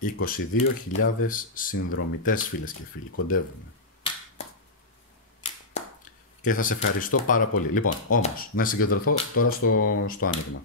22.000 συνδρομητές φίλες και φίλοι, κοντεύουμε. Και σας ευχαριστώ πάρα πολύ. Λοιπόν, όμως, να συγκεντρωθώ τώρα στο, στο άνοιγμα.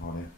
Ωραία.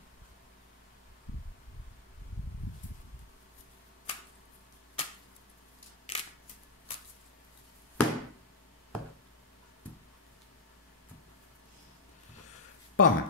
Πάμε.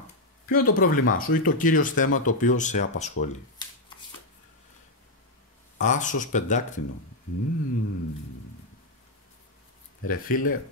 Ποιο είναι το πρόβλημά σου ή το κύριος θέμα το οποίο σε απασχολεί; Άσος πεντάκτηνο. Mm. Ρε φίλε,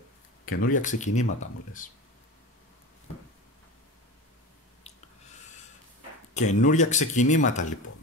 καινούρια ξεκινήματα μου λες. Καινούρια ξεκινήματα λοιπόν.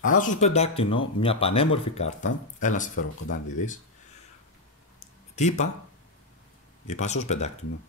Άσος πεντάκτηνο, μια πανέμορφη κάρτα. Έλα να σε φέρω κοντά να τη δεις. Τι είπα; Είπα άσος πεντάκτινο.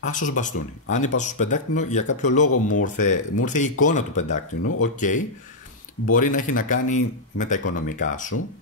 Άσος μπαστούνι. Αν είπα άσος πεντάκτινο, για κάποιο λόγο μου ήρθε, μου ήρθε η εικόνα του πεντάκτινου. OK. Okay. Μπορεί να έχει να κάνει με τα οικονομικά σου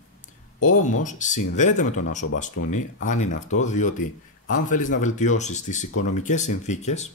όμως συνδέεται με τον άσο μπαστούνι, αν είναι αυτό, διότι αν θέλεις να βελτιώσεις τις οικονομικές συνθήκες,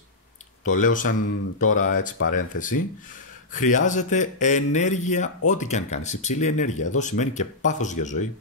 το λέω σαν τώρα έτσι παρένθεση, χρειάζεται ενέργεια ό,τι και αν κάνεις, υψηλή ενέργεια. Εδώ σημαίνει και πάθος για ζωή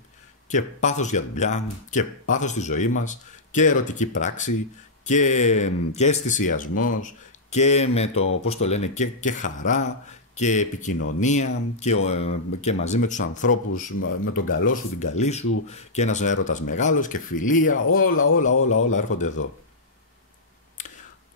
και πάθος για δουλειά και πάθος στη ζωή μας και ερωτική πράξη και, και αισθησιασμός και με το, πώς το λένε, και, και χαρά και επικοινωνία και, ε, και μαζί με τους ανθρώπους, με τον καλό σου, την καλή σου και ένας έρωτας μεγάλος και φιλία, όλα, όλα, όλα, όλα έρχονται εδώ.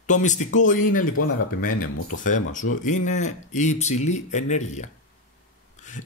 Το μυστικό είναι λοιπόν αγαπημένε μου, το θέμα σου, είναι η υψηλή ενέργεια.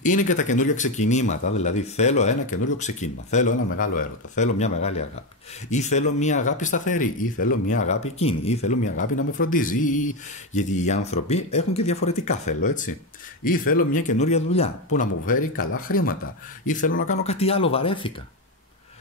Είναι και τα καινούργια ξεκινήματα, δηλαδή θέλω ένα καινούριο ξεκίνημα, θέλω ένα μεγάλο έρωτα, θέλω μια μεγάλη αγάπη. Ή θέλω μια αγάπη σταθερή, ή θέλω μια αγάπη εκείνη, ή θέλω μια αγάπη να με φροντίζει. Ή... Γιατί οι άνθρωποι έχουν και διαφορετικά θέλω, έτσι. Ή θέλω μια καινούρια δουλειά που να μου φέρει καλά χρήματα. Ή θέλω να κάνω κάτι άλλο, βαρέθηκα.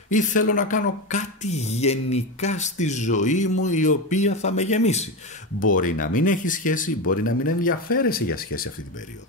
Ή θέλω να κάνω κάτι γενικά στη ζωή μου η οποία θα με γεμίσει. Μπορεί να μην έχει σχέση, μπορεί να μην ενδιαφέρεσαι για σχέση αυτή την περίοδο.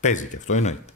Παίζει και αυτό εννοείται.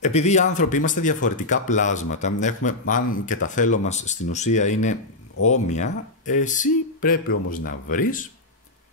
Επειδή οι άνθρωποι είμαστε διαφορετικά πλάσματα, έχουμε, αν και τα θέλω μας στην ουσία είναι όμοια, εσύ πρέπει όμως να βρεις,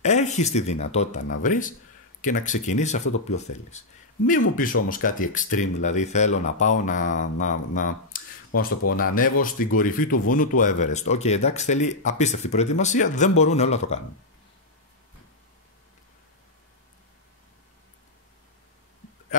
έχεις τη δυνατότητα να βρεις και να ξεκινήσεις αυτό το οποίο θέλεις. Μην μου πεις όμως κάτι extreme, δηλαδή θέλω να πάω να, να, να, πώς το πω, να ανέβω στην κορυφή του βουνού του Everest. OK, okay, εντάξει, θέλει απίστευτη προετοιμασία, δεν μπορούν όλοι να το κάνουν.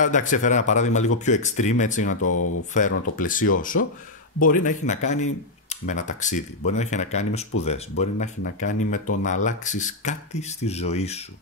Εντάξει, έφερα ένα παράδειγμα λίγο πιο extreme, έτσι να το φέρω, να το πλαισιώσω. Μπορεί να έχει να κάνει με ένα ταξίδι, μπορεί να έχει να κάνει με σπουδές, μπορεί να έχει να κάνει με το να αλλάξεις κάτι στη ζωή σου.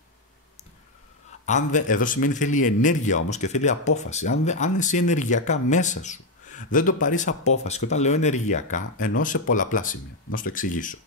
Αν δε, εδώ σημαίνει θέλει ενέργεια όμως και θέλει απόφαση. Αν, δε, αν εσύ ενεργειακά μέσα σου δεν το πάρεις απόφαση, και όταν λέω ενεργειακά εννοώ σε πολλαπλά σημεία. Να σου το εξηγήσω.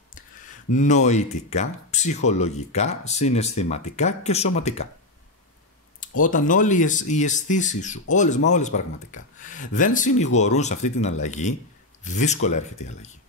Νοητικά, ψυχολογικά, συναισθηματικά και σωματικά. Όταν όλε οι αισθήσεις σου, όλες μα όλες πραγματικά, δεν συνηγορούν σε αυτή την αλλαγή, δύσκολα έρχεται η αλλαγή.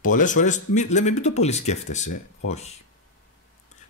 Πολλές φορές λέμε μην το πολύ σκέφτεσαι. Όχι.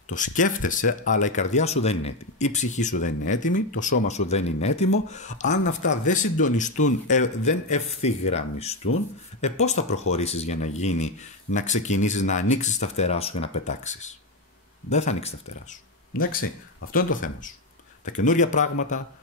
Το σκέφτεσαι, αλλά η καρδιά σου δεν είναι έτοιμη. Η ψυχή σου δεν είναι έτοιμη, το σώμα σου δεν είναι έτοιμο. Αν αυτά δεν συντονιστούν, ε, δεν ευθυγραμμιστούν, ε, πώς θα προχωρήσεις για να γίνει, να ξεκινήσεις να ανοίξεις τα φτερά σου και να πετάξεις; Δεν θα ανοίξεις τα φτερά σου. Εντάξει, αυτό είναι το θέμα σου τα καινούργια πράγματα,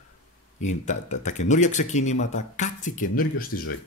τα, τα, τα καινούργια ξεκινήματα, κάτι καινούριο στη ζωή.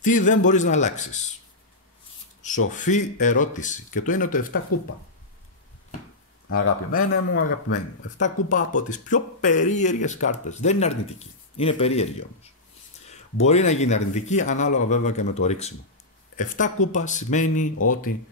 Τι δεν μπορείς να αλλάξεις. Σοφή ερώτηση. Και το είναι το 7 κούπα. Αγαπημένα μου, αγαπημένη μου. 7 κούπα από τις πιο περίεργες κάρτες. Δεν είναι αρνητική. Είναι περίεργη όμως. Μπορεί να γίνει αρνητική ανάλογα βέβαια και με το ρίξιμο. 7 κούπα σημαίνει ότι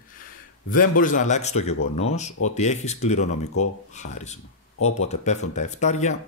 δεν μπορείς να αλλάξεις το γεγονός ότι έχεις κληρονομικό χάρισμα. Όποτε πέφτουν τα εφτάρια,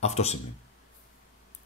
αυτό σημαίνει.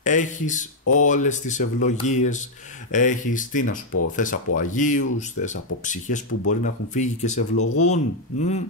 Έχεις όλες τις ευλογίες, έχεις, τι να σου πω, θες από Αγίους, θες από ψυχές που μπορεί να έχουν φύγει και σε ευλογούν. Μ;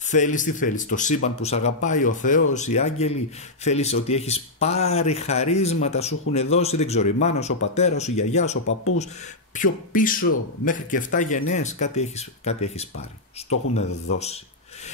Θέλεις τι θέλεις, το σύμπαν που σε αγαπάει, ο Θεός, οι άγγελοι, θέλεις ότι έχεις πάρει χαρίσματα, σου έχουν δώσει, δεν ξέρω, η μάνα σου, ο πατέρας σου, η γιαγιά σου, ο παππούς, πιο πίσω μέχρι και 7 γενναίες κάτι έχεις, κάτι έχεις πάρει. Στο έχουν δώσει.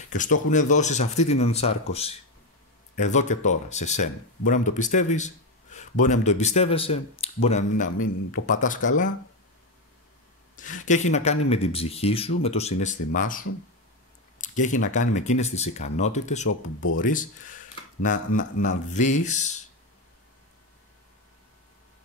Και στο έχουν δώσει σε αυτή την ενσάρκωση. Εδώ και τώρα, σε σένα. Μπορεί να μην το πιστεύεις, μπορεί να μην το εμπιστεύεσαι, μπορεί να μην, να μην το πατάς καλά. Και έχει να κάνει με την ψυχή σου, με το συνέστημά σου, και έχει να κάνει με εκείνες τις ικανότητες όπου μπορείς να, να, να δεις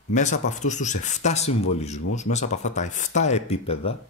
μέσα από αυτούς τους 7 συμβολισμούς, μέσα από αυτά τα 7 επίπεδα,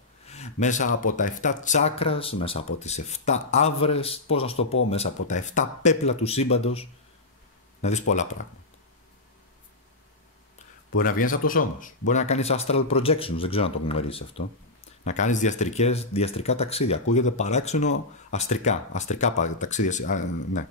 μέσα από τα 7 τσάκρας, μέσα από τις 7 άβρες, πώς να σου το πω, μέσα από τα 7 πέπλα του σύμπαντος, να δεις πολλά πράγματα. Μπορεί να βγαίνεις από το σώμα Μπορεί να κάνεις astral projections, δεν ξέρω να το γνωρίζει αυτό να κάνεις διαστρικές, διαστρικά ταξίδια. Ακούγεται παράξενο αστρικά, αστρικά ταξίδια, ναι.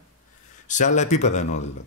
Σε άλλα επίπεδα εννοώ δηλαδή.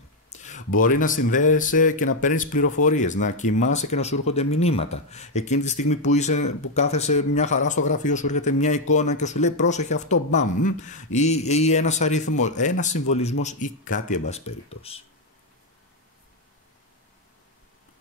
Μπορεί να συνδέεσαι και να παίρνεις πληροφορίες, να κοιμάσαι και να σου έρχονται μηνύματα. Εκείνη τη στιγμή που, είσαι, που κάθεσαι μια χαρά στο γραφείο, σου έρχεται μια εικόνα και σου λέει πρόσεχε αυτό, μπαμ, ή, ή ένας αριθμός, ένας συμβολισμός ή κάτι, εν πάση περιπτώσει.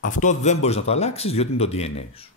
Αυτό δεν μπορείς να το αλλάξεις διότι είναι το DNA σου.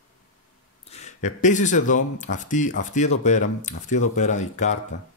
Επίσης εδώ, αυτή, αυτή, εδώ πέρα, αυτή εδώ πέρα η κάρτα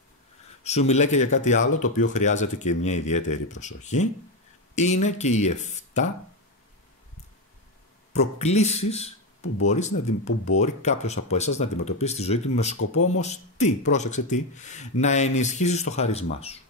σου μιλάει και για κάτι άλλο το οποίο χρειάζεται και μια ιδιαίτερη προσοχή. Είναι και οι 7 προκλήσεις που, μπορείς να, που μπορεί κάποιος από εσάς να αντιμετωπίσει στη ζωή του με σκοπό όμως τι, πρόσεξε τι, να ενισχύσεις το χαρισμά σου.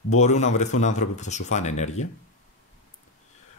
Μπορούν να βρεθούν άνθρωποι που θα σου φάνε ενέργεια,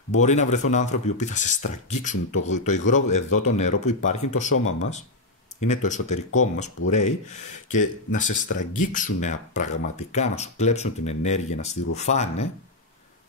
Μπορεί να βρεθούν άνθρωποι οι οποίοι θα σε στραγγίξουν το, το υγρό εδώ, το νερό που υπάρχει, το σώμα μας, είναι το εσωτερικό μας που ρέει. Και να σε στραγγίξουν πραγματικά, να σου κλέψουν την ενέργεια, να στη ρουφάνε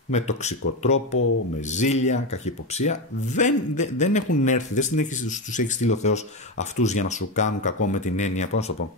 με τοξικό τρόπο, με ζήλια, καχυποψία. Δεν, δεν, δεν έχουν έρθει, δεν έχεις, τους έχει στείλει ο Θεός αυτούς για να σου κάνουν κακό με την έννοια, πώς να το πω,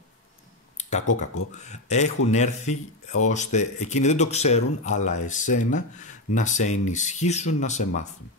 κακό κακό. Έχουν έρθει ώστε εκείνοι δεν το ξέρουν, αλλά εσένα να σε ενισχύσουν να σε μάθουν.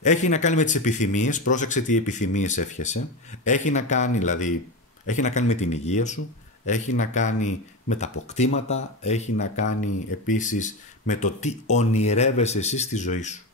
Έχει να κάνει με τις επιθυμίες, πρόσεξε τι επιθυμίες εύχεσαι. Έχει να κάνει, δηλαδή, έχει να κάνει με την υγεία σου, έχει να κάνει με τα αποκτήματα, έχει να κάνει επίσης με το τι ονειρεύεσαι εσύ στη ζωή σου.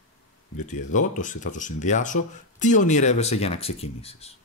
Διότι εδώ το, θα το συνδυάσω, τι ονειρεύεσαι για να ξεκινήσεις.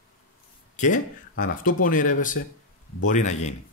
Και αν αυτό που ονειρεύεσαι μπορεί να γίνει.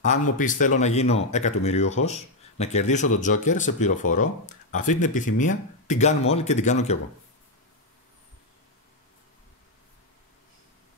Αν μου πεις θέλω να γίνω εκατομμυρίουχο, να κερδίσω τον Τζόκερ, σε πληροφορώ, αυτή την επιθυμία την κάνουμε όλοι και την κάνω κι εγώ.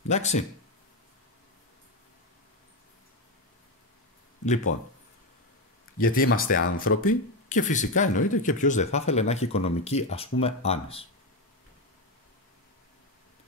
Εντάξει. Λοιπόν, γιατί είμαστε άνθρωποι και φυσικά εννοείται και ποιος δεν θα ήθελε να έχει οικονομική ας πούμε άνεση.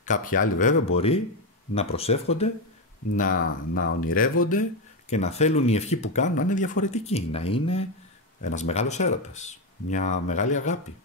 Κάποιοι άλλοι βέβαια μπορεί να προσεύχονται, να, να ονειρεύονται και να θέλουν η ευχή που κάνουν να είναι διαφορετική, να είναι ένας μεγάλος έρωτας, μια μεγάλη αγάπη,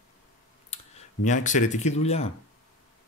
μια εξαιρετική δουλειά,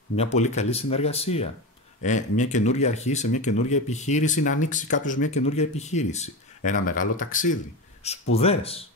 μια πολύ καλή συνεργασία, ε, μια καινούργια αρχή σε μια καινούργια επιχείρηση, να ανοίξει κάποιος μια καινούργια επιχείρηση, ένα μεγάλο ταξίδι, σπουδές.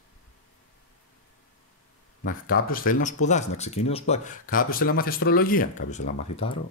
Να, κάποιος θέλει να σπουδάσει, να ξεκινήσει να σπουδάσει. Κάποιος θέλει να μάθει αστρολογία, κάποιος θέλει να μάθει τάρο.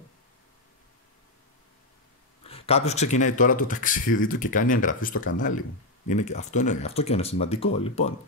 Κάποιος ξεκινάει τώρα το ταξίδι του και κάνει εγγραφή στο κανάλι μου. Είναι, αυτό, είναι, αυτό και είναι σημαντικό. Λοιπόν,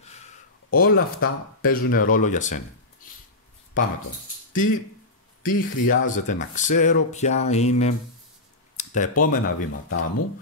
όλα αυτά παίζουν ρόλο για σένα. Πάμε τώρα. Τι, τι χρειάζεται να ξέρω, ποια είναι τα επόμενα βήματά μου.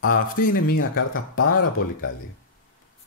Αυτή είναι μια κάρτα πάρα πολύ καλή.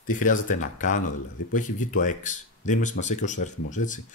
Τι χρειάζεται να κάνω δηλαδή, που έχει βγει το 6. Δίνουμε σημασία και ως αριθμός, έτσι.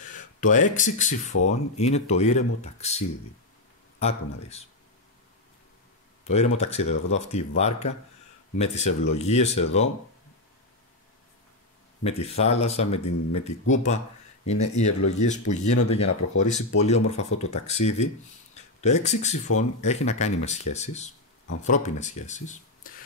Το 6 ξυφών είναι το ήρεμο ταξίδι. Άκου να δεις. Το ήρεμο ταξίδι. Εδώ αυτή η βάρκα με τις ευλογίες εδώ, με τη θάλασσα, με την, με την κούπα, είναι οι ευλογίες που γίνονται για να προχωρήσει πολύ όμορφα αυτό το ταξίδι. Το έξι ξυφών έχει να κάνει με σχέσεις, ανθρώπινες σχέσεις,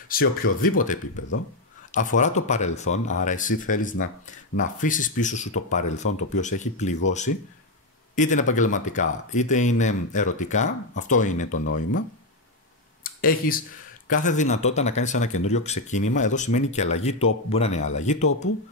σε οποιοδήποτε επίπεδο, αφορά το παρελθόν, άρα εσύ θέλεις να, να αφήσεις πίσω σου το παρελθόν το οποίο σε έχει πληγώσει, είτε είναι επαγγελματικά, είτε είναι ερωτικά, αυτό είναι το νόημα, έχεις κάθε δυνατότητα να κάνεις ένα καινούριο ξεκίνημα. Εδώ σημαίνει και αλλαγή τόπου. Μπορεί να είναι αλλαγή τόπου,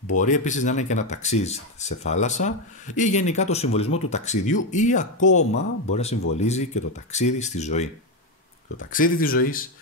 μπορεί επίσης να είναι και ένα ταξίδι σε θάλασσα ή γενικά το συμβολισμό του ταξιδιού ή ακόμα μπορεί να συμβολίζει και το ταξίδι στη ζωή. Το ταξίδι της ζωής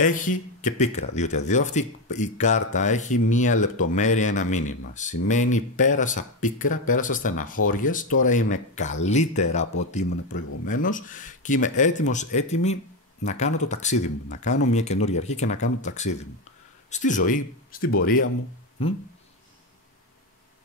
έχει και πίκρα, διότι εδώ αυτή η κάρτα έχει μία λεπτομέρεια, ένα μήνυμα. Σημαίνει πέρασα πίκρα, πέρασα στεναχώριες, τώρα είμαι καλύτερα από ό,τι ήμουν προηγουμένως και είμαι έτοιμος, έτοιμη να κάνω το ταξίδι μου, να κάνω μια καινούργια αρχή και να κάνω το ταξίδι μου. Στη ζωή, στην πορεία μου. Μ;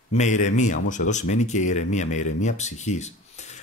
Με ηρεμία, όμως εδώ σημαίνει και ηρεμία, με ηρεμία ψυχής,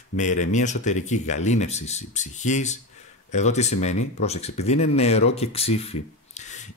με ηρεμία εσωτερική γαλήνευσης ψυχής, εδώ τι σημαίνει, πρόσεξε, επειδή είναι νερό και ξύφι,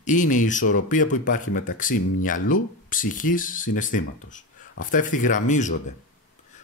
είναι η ισορροπία που υπάρχει μεταξύ μυαλού, ψυχής, συναισθήματος. Αυτά ευθυγραμμίζονται.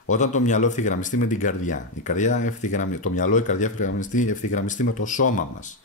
Όταν το μυαλό ευθυγραμμιστεί με την καρδιά, η καρδιά το μυαλό, η καρδιά ευθυγραμμιστεί, ευθυγραμμιστεί με το σώμα μας,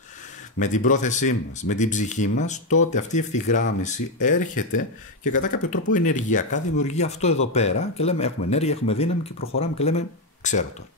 με την πρόθεσή μας, με την ψυχή μας, τότε αυτή η ευθυγράμμιση έρχεται και κατά κάποιο τρόπο ενεργειακά δημιουργεί αυτό εδώ πέρα και λέμε έχουμε ενέργεια, έχουμε δύναμη και προχωράμε και λέμε ξέρω τώρα.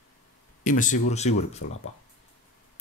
Είμαι σίγουρο, σίγουρη που θέλω να πάω.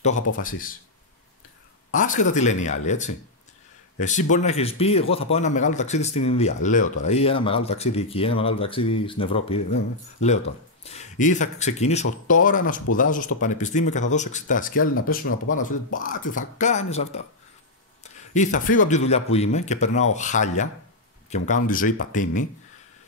Το έχω αποφασίσει. Άσχετα τι λένε οι άλλοι, έτσι. Εσύ μπορεί να έχεις πει: Εγώ θα πάω ένα μεγάλο ταξίδι στην Ινδία. Λέω τώρα. Ή ένα μεγάλο ταξίδι εκεί, ένα μεγάλο ταξίδι στην Ευρώπη. Ε, ε, λέω τώρα. Ή θα ξεκινήσω τώρα να σπουδάζω στο πανεπιστήμιο και θα δώσω εξετάσεις. Και άλλοι να πέσουν από πάνω να σου λένε: Μπα, τι θα κάνεις αυτά. Ή θα φύγω από τη δουλειά που είμαι και περνάω χάλια και μου κάνουν τη ζωή πατίνη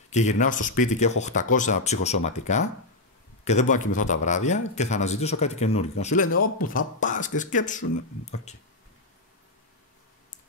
και γυρνάω στο σπίτι και έχω 800 ψυχοσωματικά και δεν μπορώ να κοιμηθώ τα βράδια και θα αναζητήσω κάτι καινούργιο. Να σου λένε όπου θα πας και σκέψουν. Okay.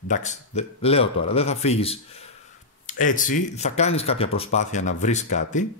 Εντάξει, λέω τώρα, δεν θα φύγεις έτσι, θα κάνεις κάποια προσπάθεια να βρεις κάτι,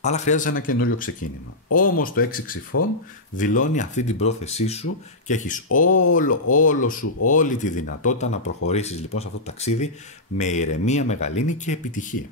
αλλά χρειάζεται ένα καινούριο ξεκίνημα. Όμως το έξι ξυφών δηλώνει αυτή την πρόθεσή σου και έχεις όλο, όλο σου, όλη τη δυνατότητα να προχωρήσεις λοιπόν σε αυτό το ταξίδι με ηρεμία, μεγαλύνη και επιτυχία.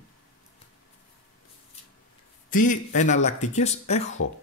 Τι εναλλακτικές έχω;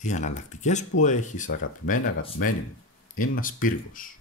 Οι εναλλακτικές που έχεις αγαπημένα, αγαπημένη μου, είναι ένας πύργος.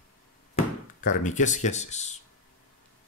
Καρμικές σχέσεις.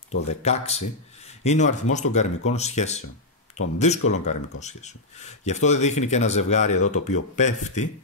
Το 16 είναι ο αριθμός των καρμικών σχέσεων. Των δύσκολων καρμικών σχέσεων. Γι' αυτό δεν δείχνει και ένα ζευγάρι εδώ το οποίο πέφτει,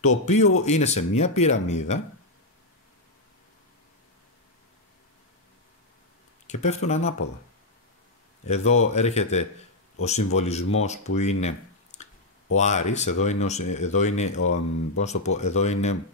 το οποίο είναι σε μια πυραμίδα και πέφτουν ανάποδα. Εδώ έρχεται ο συμβολισμός που είναι ο Άρης, εδώ είναι, εδώ είναι, ο, πώς το πω, εδώ είναι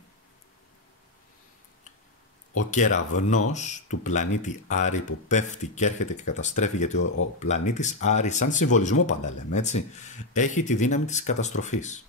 ο κεραυνός του πλανήτη Άρη που πέφτει και έρχεται και καταστρέφει γιατί ο, ο πλανήτης Άρη σαν συμβολισμό πάντα λέμε έτσι έχει τη δύναμη της καταστροφής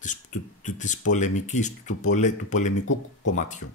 της, του, του, της πολεμικής, του, πολε, του πολεμικού κομματιού.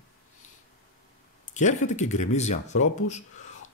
Και έρχεται και γκρεμίζει ανθρώπους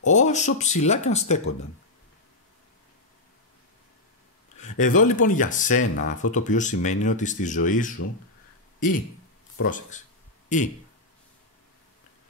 όσο ψηλά και αν στέκονταν εδώ λοιπόν για σένα αυτό το οποίο σημαίνει ότι στη ζωή σου ή, πρόσεξε, ή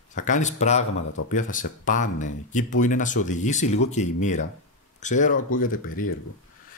θα κάνεις πράγματα τα οποία θα σε πάνε εκεί που είναι να σε οδηγήσει λίγο και η μοίρα. Ξέρω, ακούγεται περίεργο.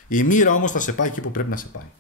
Η μοίρα όμως θα σε πάει εκεί που πρέπει να σε πάει.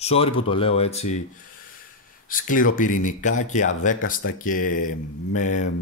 Sorry που το λέω έτσι σκληροπυρηνικά και αδέκαστα και με,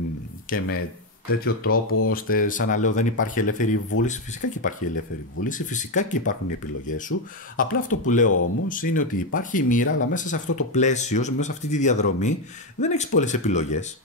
και με τέτοιο τρόπο ώστε σαν να λέω δεν υπάρχει ελεύθερη βούληση. Φυσικά και υπάρχει ελεύθερη βούληση, φυσικά και υπάρχουν οι επιλογές σου. Απλά αυτό που λέω όμως είναι ότι υπάρχει η μοίρα, αλλά μέσα σε αυτό το πλαίσιο, μέσα σε αυτή τη διαδρομή δεν έχεις πολλές επιλογές.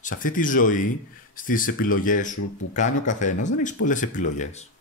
Σε αυτή τη ζωή, στις επιλογές σου που κάνει ο καθένας, δεν έχεις πολλές επιλογές.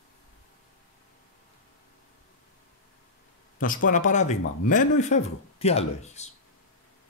Να σου πω ένα παράδειγμα. Μένω ή φεύγω. Τι άλλο έχεις;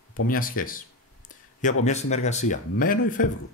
Από μια σχέση ή από μια συνεργασία. Μένω ή φεύγω.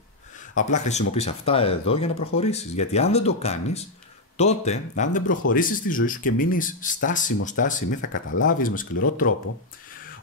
Απλά χρησιμοποιείς αυτά εδώ για να προχωρήσεις. Γιατί αν δεν το κάνεις, τότε αν δεν προχωρήσεις στη ζωή σου και μείνεις στάσιμο, στάσιμη, θα καταλάβεις με σκληρό τρόπο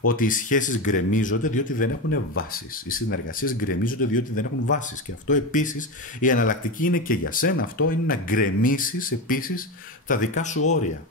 ότι οι σχέσεις γκρεμίζονται διότι δεν έχουν βάσεις. Οι συνεργασίες γκρεμίζονται διότι δεν έχουν βάσεις. Και αυτό επίσης η αναλλακτική είναι και για σένα αυτό είναι να γκρεμίσεις επίσης τα δικά σου όρια.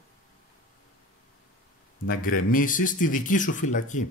Να γκρεμίσεις τη δική σου φυλακή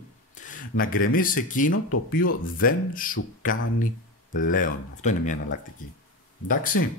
να γκρεμίσεις εκείνο το οποίο δεν σου κάνει πλέον. Αυτό είναι μια εναλλακτική. Εντάξει.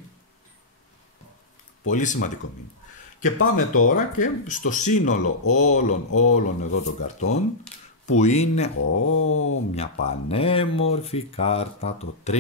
Πολύ σημαντικό μήνυμα. Και πάμε τώρα και στο σύνολο όλων όλων εδώ των καρτών που είναι ο, μια πανέμορφη κάρτα, το 3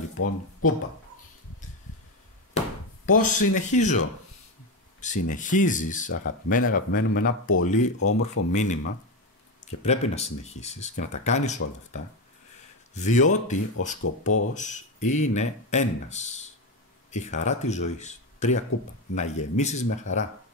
λοιπόν κούπα. Πώς συνεχίζω; Συνεχίζεις αγαπημένα αγαπημένο με ένα πολύ όμορφο μήνυμα και πρέπει να συνεχίσεις και να τα κάνεις όλα αυτά διότι ο σκοπός είναι ένας η χαρά της ζωής τρία κούπα να γεμίσεις με χαρά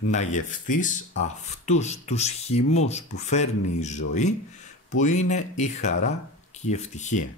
Να γευθείς αυτούς τους χυμούς που φέρνει η ζωή, που είναι η χαρά και η ευτυχία.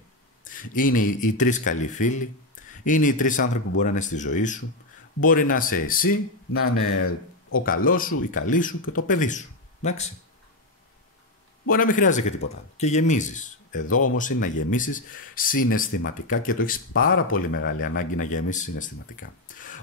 Είναι οι, οι τρεις καλοί φίλοι, είναι οι τρεις άνθρωποι που μπορεί να είναι στη ζωή σου, μπορεί να είσαι εσύ, να είναι ο καλός σου, η καλή σου και το παιδί σου. Εντάξει. Μπορεί να μην χρειάζεται και τίποτα Και γεμίζεις. Εδώ όμως είναι να γεμίσεις συναισθηματικά και το έχεις πάρα πολύ μεγάλη ανάγκη να γεμίσεις συναισθηματικά.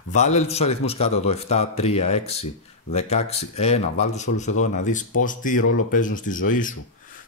Βάλε τους αριθμούς κάτω εδώ 7, 3, 6, 16, 1. Βάλε τους όλους εδώ να δεις πώς, τι ρόλο παίζουν στη ζωή σου.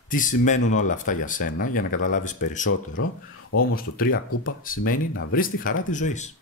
Τι σημαίνουν όλα αυτά για σένα για να καταλάβεις περισσότερο. Όμως το 3 κούπα σημαίνει να βρεις τη χαρά της ζωής.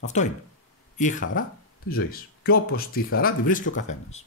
Αυτό είναι. Η χαρά της ζωής. Και όπως τη χαρά τη βρίσκει ο καθένας.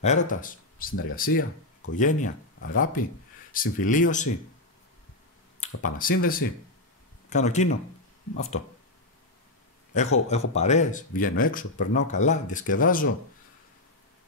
Έρωτας, συνεργασία, οικογένεια, αγάπη, συμφιλίωση, επανασύνδεση, κάνω εκείνο. Αυτό. Έχω, έχω παρέες, βγαίνω έξω, περνάω καλά, διασκεδάζω.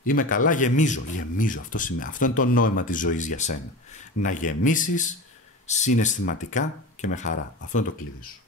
Είμαι καλά, γεμίζω. Γεμίζω, αυτό, σημαίνει. αυτό είναι το νόημα της ζωής για σένα. Να γεμίσεις συναισθηματικά και με χαρά. Αυτό είναι το κλειδί σου.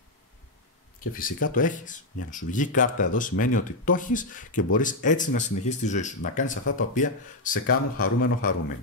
Και φυσικά το έχεις. Για να σου βγει κάρτα εδώ σημαίνει ότι το έχεις και μπορείς έτσι να συνεχίσεις τη ζωή σου. Να κάνεις αυτά τα οποία σε κάνουν χαρούμενο χαρούμενο.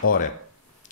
Ωραία.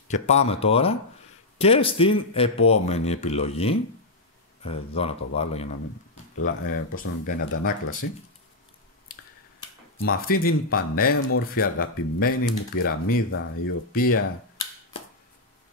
Και πάμε τώρα και στην επόμενη επιλογή. Εδώ να το βάλω για να μην... Ε, πώς το κάνει αντανάκλαση. Με αυτή την πανέμορφη αγαπημένη μου πυραμίδα η οποία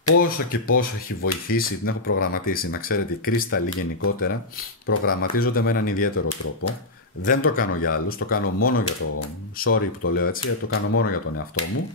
πόσο και πόσο έχει βοηθήσει, την έχω προγραμματίσει, να ξέρετε οι κρίσταλοι γενικότερα προγραμματίζονται με έναν ιδιαίτερο τρόπο. Δεν το κάνω για άλλους, το κάνω μόνο για το, sorry που το λέω έτσι, το κάνω μόνο για τον εαυτό μου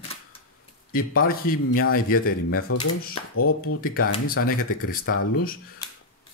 Υπάρχει μια ιδιαίτερη μέθοδος όπου τι κάνεις, αν έχετε κρυστάλλους,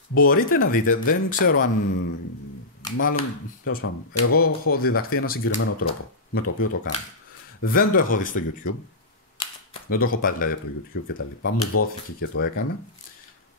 μπορείτε να δείτε, δεν ξέρω αν, μάλλον, τέλος πάντων, εγώ έχω διδαχθεί ένα συγκεκριμένο τρόπο με το οποίο το κάνω. Δεν το έχω δει στο YouTube, δεν το έχω πάρει δηλαδή από το YouTube και τα λοιπά, μου δόθηκε και το έκανα.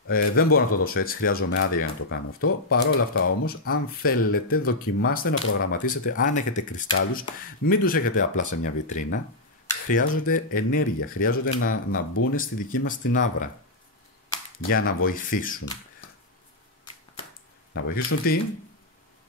Ε, δεν μπορώ να το δώσω έτσι, χρειάζομαι άδεια για να το κάνω αυτό. Παρ' όλα αυτά όμως, αν θέλετε, δοκιμάστε να προγραμματίσετε, αν έχετε κρυστάλλους, μην τους έχετε απλά σε μια βιτρίνα, χρειάζονται ενέργεια, χρειάζονται να, να μπουν στη δική μας την άβρα για να βοηθήσουν. Να βοηθήσουν τι;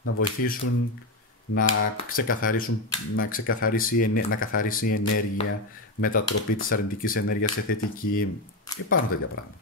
Να βοηθήσουν να ξεκαθαρίσουν, να ξεκαθαρίσει, να καθαρίσει η ενέργεια, μετατροπή της αρνητικής ενέργειας σε θετική. Υπάρχουν τέτοια πράγματα.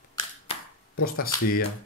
Προστασία.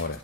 Ωραία.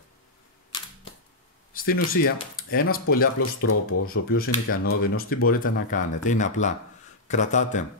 Στην ουσία, ένας πολύ απλός τρόπος, ο οποίος είναι και ανώδυνος, τι μπορείτε να κάνετε, είναι απλά κρατάτε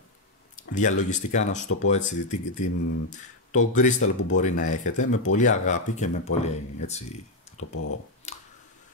διαλογιστικά, να σας το πω έτσι, την, την, το κρίσταλ που μπορεί να έχετε, με πολύ αγάπη και με πολύ, έτσι, το πω,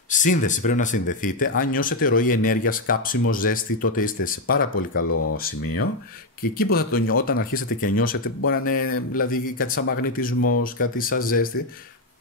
σύνδεση, πρέπει να συνδεθείτε. Αν νιώσετε ροή ενέργειας, κάψιμο, ζέστη, τότε είστε σε πάρα πολύ καλό σημείο. Και εκεί που θα το νιώ, όταν αρχίσετε και νιώσετε, μπορεί να είναι δηλαδή κάτι σαν μαγνητισμός, κάτι σαν ζέστη,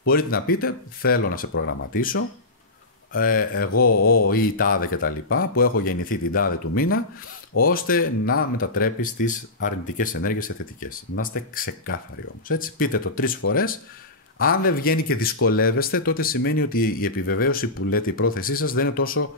μπορείτε να πείτε, θέλω να σε προγραμματίσω, ε, εγώ, ο ή η τάδε και τα λοιπά, που έχω γεννηθεί την τάδε του μήνα, ώστε να μετατρέπεις τις αρνητικές ενέργειες σε θετικές. Να είστε ξεκάθαροι όμως. Έτσι, πείτε το τρεις φορές. Αν δεν βγαίνει και δυσκολεύεστε, τότε σημαίνει ότι η επιβεβαίωση που λέτε η πρόθεσή σας δεν είναι τόσο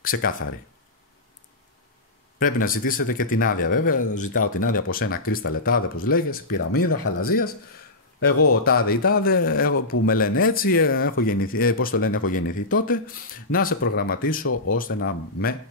ξεκάθαρη. Πρέπει να ζητήσετε και την άδεια βέβαια. Ζητάω την άδεια από σένα, κρίστα λετάδε, όπω λέγεσαι, πυραμίδα, χαλαζίας. Εγώ τάδε ή τάδε έχω, που με λένε έτσι, έχω γεννηθεί, ε, πώς το λένε έχω γεννηθεί τότε, να σε προγραμματίσω ώστε να με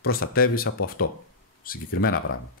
προστατεύεις από αυτό. Συγκεκριμένα πράγματα.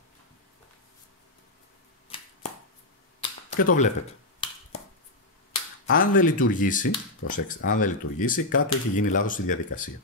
Και το βλέπετε. Αν δεν λειτουργήσει, προσέξτε, αν δεν λειτουργήσει, κάτι έχει γίνει λάθος στη διαδικασία.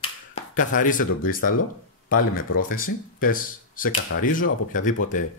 Καθαρίστε τον κρίσταλο, πάλι με πρόθεση, πες σε καθαρίζω από οποιαδήποτε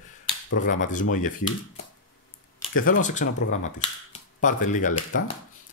προγραμματισμό ή ευχή, και θέλω να σε ξαναπρογραμματίσω. Πάρτε λίγα λεπτά.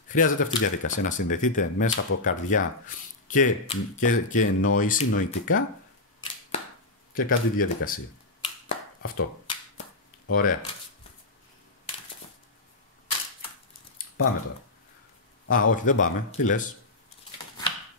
Χρειάζεται αυτή η διαδικασία να συνδεθείτε μέσα από καρδιά και, και, και νόηση, νοητικά και κάτι διαδικασία. Αυτό. Ωραία. Πάμε τώρα. Α, όχι, δεν πάμε. Τι λες;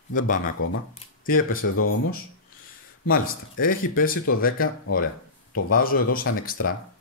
Δεν πάμε ακόμα. Τι έπεσε εδώ όμως; Μάλιστα. Έχει πέσει το 10. Ωραία. Το βάζω εδώ σαν εξτρά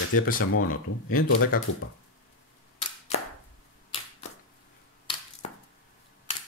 γιατί έπεσε μόνο του, είναι το 10 κούπα.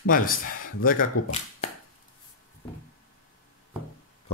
Μάλιστα, 10 κούπα.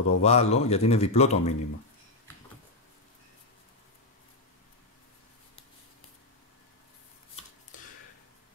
Το βάλω γιατί είναι διπλό το μήνυμα.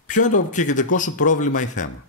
Ποιο είναι το κεντρικό σου πρόβλημα ή θέμα;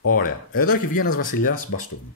Ωραία. Εδώ έχει βγει ένας βασιλιάς μπαστούνι.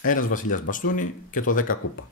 Ένας βασιλιάς μπαστούνι και το 10 κούπα.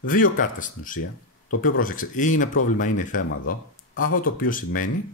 Δύο κάρτες στην ουσία. Το οποίο πρόσεξε. Ή είναι πρόβλημα ή είναι θέμα εδώ. Αυτό το οποίο σημαίνει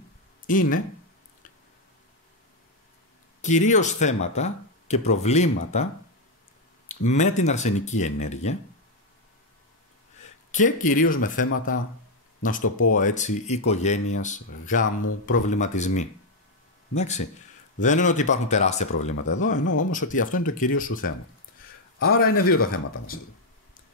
είναι κυρίως θέματα και προβλήματα με την αρσενική ενέργεια και κυρίως με θέματα, να σου το πω έτσι, οικογένειας, γάμου, προβληματισμοί. Εντάξει. Δεν είναι ότι υπάρχουν τεράστια προβλήματα εδώ, ενώ όμως ότι αυτό είναι το κυρίως σου θέμα. Άρα είναι δύο τα θέματα μας εδώ.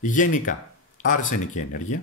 Γενικά, αρσενική ενέργεια,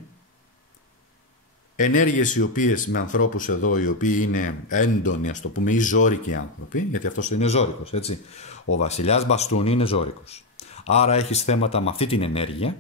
ενέργειες οι οποίες με ανθρώπους εδώ οι οποίοι είναι έντονοι ας το πούμε ή ζώρικοι άνθρωποι γιατί αυτός είναι ζώρικος έτσι ο βασιλιάς Μπαστούνι είναι ζώρικος άρα έχεις θέματα με αυτή την ενέργεια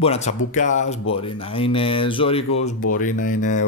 Μπορεί να τσαμπουκάς, μπορεί να είναι ζώρικος, μπορεί να είναι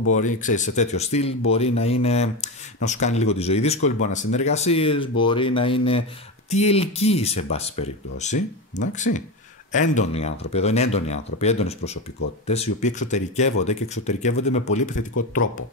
μπορεί ξέρεις, σε τέτοιο στυλ, μπορεί να είναι να σου κάνει λίγο τη ζωή δύσκολη, μπορεί να συνεργασίες, μπορεί να είναι τι ελκύεις σε πάση περιπτώσει, εντάξει. Έντονοι άνθρωποι, εδώ είναι έντονοι άνθρωποι, έντονες προσωπικότητες, οι οποίοι εξωτερικεύονται και εξωτερικεύονται με πολύ επιθετικό τρόπο.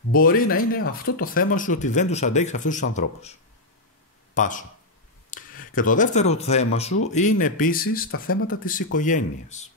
Μπορεί να είναι αυτό το θέμα σου ότι δεν τους αντέχεις αυτούς τους ανθρώπους. Πάσο. Και το δεύτερο θέμα σου είναι επίσης τα θέματα της οικογένειας.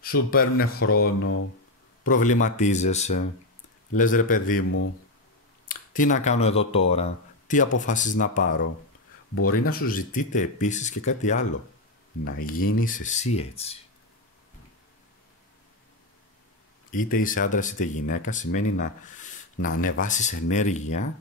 Σου παίρνουν χρόνο, προβληματίζεσαι, λες ρε παιδί μου, τι να κάνω εδώ τώρα, τι αποφάσεις να πάρω. Μπορεί να σου ζητείτε επίσης και κάτι άλλο. Να γίνεις εσύ έτσι. Είτε είσαι άντρας είτε γυναίκα σημαίνει να, να ανεβάσεις ενέργεια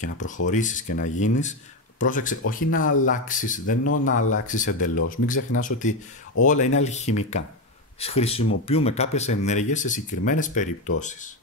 και να προχωρήσεις και να γίνεις πρόσεξε, όχι να αλλάξεις, δεν εννοώ να αλλάξεις εντελώς. Μην ξεχνάς ότι όλα είναι αλχημικά. Χρησιμοποιούμε κάποιες ενέργειες σε συγκεκριμένες περιπτώσεις.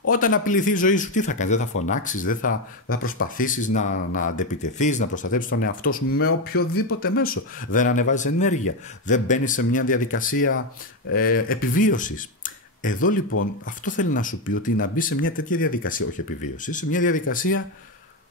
Όταν απειληθεί η ζωή σου, τι θα κάνεις, δεν θα φωνάξεις, δεν θα, θα προσπαθήσεις να, να αντεπιτεθείς, να προστατεύσεις τον εαυτό σου με οποιοδήποτε μέσο. Δεν ανεβάζεις ενέργεια, δεν μπαίνεις σε μια διαδικασία ε, επιβίωσης. Εδώ λοιπόν αυτό θέλει να σου πει ότι να μπει σε μια τέτοια διαδικασία, όχι επιβίωσης, σε μια διαδικασία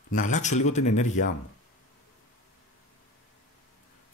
να αλλάξω λίγο την ενέργειά μου.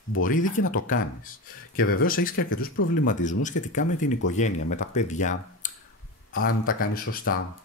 Μπορεί ήδη και να το κάνεις. Και βεβαίως έχεις και αρκετούς προβληματισμούς σχετικά με την οικογένεια, με τα παιδιά, αν τα κάνεις σωστά,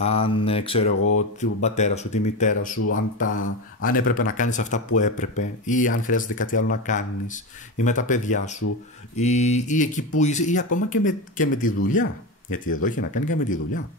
αν ε, ξέρω εγώ τον πατέρα σου, τη μητέρα σου, αν, τα, αν έπρεπε να κάνεις αυτά που έπρεπε ή αν χρειάζεται κάτι άλλο να κάνεις ή με τα παιδιά σου ή, ή εκεί που είσαι ή ακόμα και με, και με τη δουλειά. Γιατί εδώ έχει να κάνει και με τη δουλειά.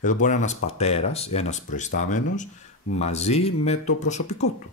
Εδώ μπορεί να είναι ένας πατέρας, ένας προϊστάμενος μαζί με το προσωπικό του.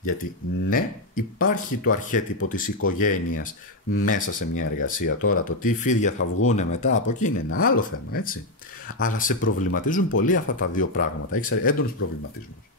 Γιατί ναι, υπάρχει το αρχέτυπο της οικογένειας μέσα σε μια εργασία. Τώρα το τι φίδια θα βγούνε μετά από εκεί είναι ένα άλλο θέμα, έτσι. Αλλά σε προβληματίζουν πολύ αυτά τα δύο πράγματα. Έχεις έντονους προβληματισμούς.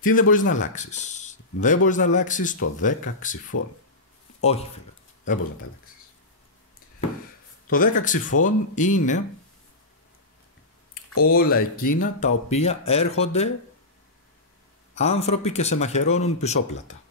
Τι δεν μπορείς να αλλάξεις; Δεν μπορείς να αλλάξεις το 10 ξυφών. Όχι φίλε, δεν μπορείς να τα αλλάξεις. Το 10 ξυφών είναι όλα εκείνα τα οποία έρχονται άνθρωποι και σε μαχαιρώνουν πισόπλατα.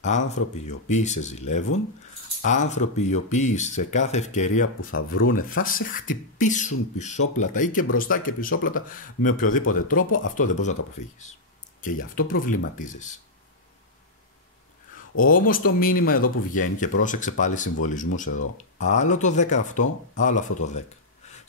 Άνθρωποι οι οποίοι σε ζηλεύουν, άνθρωποι οι οποίοι σε κάθε ευκαιρία που θα βρούνε θα σε χτυπήσουν πισόπλατα ή και μπροστά και πισόπλατα με οποιοδήποτε τρόπο, αυτό δεν μπορείς να το αποφύγεις. Και γι' αυτό προβληματίζεσαι. Όμως το μήνυμα εδώ που βγαίνει και πρόσεξε πάλι συμβολισμούς εδώ, άλλο το 10 αυτό, άλλο αυτό το 10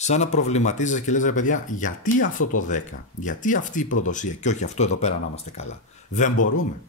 σαν να προβληματίζεσαι και λες ρε παιδιά, γιατί αυτό το 10, γιατί αυτή η προδοσία και όχι αυτό εδώ πέρα να είμαστε καλά; Δεν μπορούμε.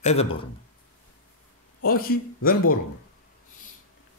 Ε, δεν μπορούμε. Όχι, δεν μπορούμε.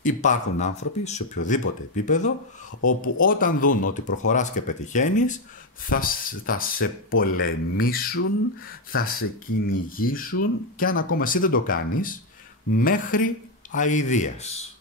Υπάρχουν άνθρωποι σε οποιοδήποτε επίπεδο όπου όταν δουν ότι προχωράς και πετυχαίνεις θα, θα σε πολεμήσουν, θα σε κυνηγήσουν και αν ακόμα εσύ δεν το κάνεις μέχρι αηδίας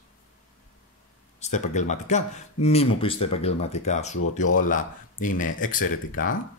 στα επαγγελματικά. Μη μου πεις στα επαγγελματικά σου ότι όλα είναι εξαιρετικά.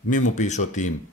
Μη μου πεις ότι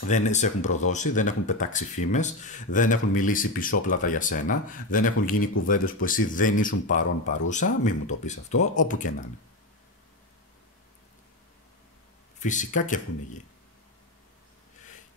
δεν σε έχουν προδώσει, δεν έχουν πετάξει φήμες, δεν έχουν μιλήσει πισόπλατα για σένα, δεν έχουν γίνει κουβέντες που εσύ δεν ήσουν παρόν παρούσα. Μη μου το πεις αυτό, όπου και να είναι. Φυσικά και έχουν γίνει.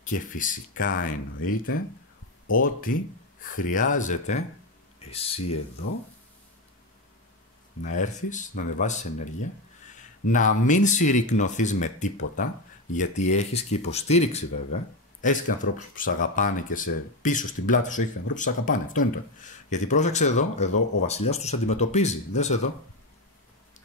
Και φυσικά εννοείται ότι χρειάζεται εσύ εδώ να έρθεις, να ανεβάσεις ενέργεια, να μην συρρυκνωθείς με τίποτα, γιατί έχεις και υποστήριξη βέβαια, Έχεις και ανθρώπους που σε αγαπάνε και σε πίσω στην πλάτη σου έχεις ανθρώπους που σε αγαπάνε. Αυτό είναι το. Γιατί πρόσεξε εδώ, εδώ ο βασιλιάς τους αντιμετωπίζει. Δες εδώ.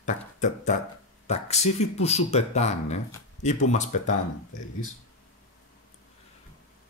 Τα, τα, τα, τα ξύφη που σου πετάνε ή που μας πετάνε, θέλεις,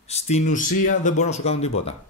στην ουσία δεν μπορούν να σου κάνουν τίποτα.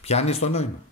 Πιάνεις το νόημα.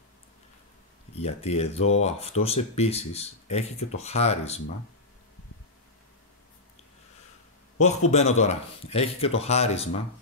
Γιατί εδώ αυτός επίσης έχει και το χάρισμα όχι που μπαίνω τώρα. Έχει και το χάρισμα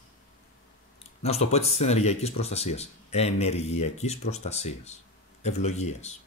να σου το πω έτσι της ενεργειακής προστασίας. Ενεργειακής προστασίας. Ευλογίας.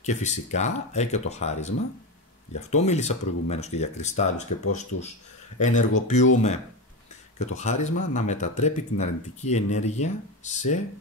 Και φυσικά έχει και το χάρισμα, γι' αυτό μίλησα προηγουμένως και για κρυστάλλους και πώς τους ενεργοποιούμε και το χάρισμα να μετατρέπει την αρνητική ενέργεια σε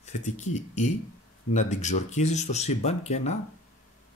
θετική ή να την ξορκίζεις στο σύμπαν και να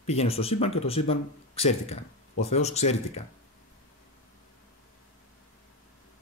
πηγαίνεις στο σύμπαν και το σύμπαν ξέρει τι κάνει. Ο Θεός ξέρει τι κάνει.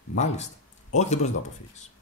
Μάλιστα. Όχι, δεν μπορείς να το αποφύγεις.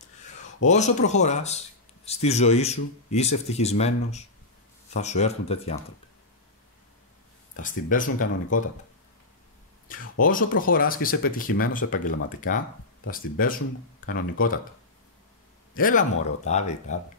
Όσο προχωράς στη ζωή σου, είσαι ευτυχισμένος, θα σου έρθουν τέτοιοι άνθρωποι. Θα στην πέσουν κανονικότατα. Όσο προχωράς και είσαι πετυχημένος επαγγελματικά, θα στην πέσουν κανονικότατα. Έλα μωρέ, ο τάδε, τάδε.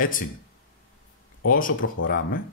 Έτσι είναι. Όσο προχωράμε,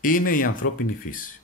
είναι η ανθρώπινη φύση.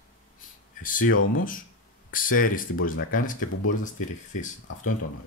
Εσύ όμως ξέρεις τι μπορείς να κάνεις και πού μπορείς να στηριχθείς. Αυτό είναι το νόημα.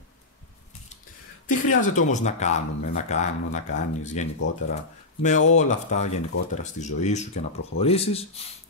Τι χρειάζεται όμως να κάνουμε, να κάνουμε, να κάνεις γενικότερα, με όλα αυτά γενικότερα στη ζωή σου και να προχωρήσεις;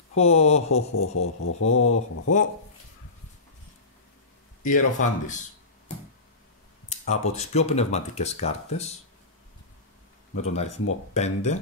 Χω, χω, χω, χω, χω, χω, χω. Ιεροφάντης. Από τις πιο πνευματικές κάρτες, με τον αριθμό 5,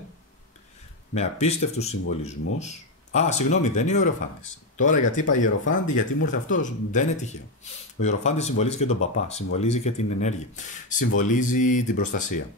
με απίστευτους συμβολισμούς. Α, συγγνώμη, δεν είναι ο Ιεροφάντης. Τώρα γιατί είπα Ιεροφάντη, γιατί μου ήρθε αυτός, δεν είναι τυχαίο. Ο Ιεροφάντη συμβολίζει και τον παπά, συμβολίζει και την ενέργεια, συμβολίζει την προστασία.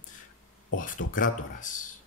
Ο αυτοκράτορας,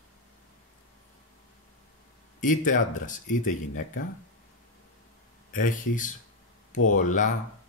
είτε άντρας είτε γυναίκα, έχεις πολλά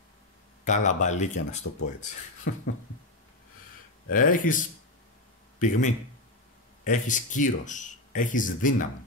καλαμπαλίκια να σου το πω έτσι. έχεις πυγμή, έχεις κύρος, έχεις δύναμη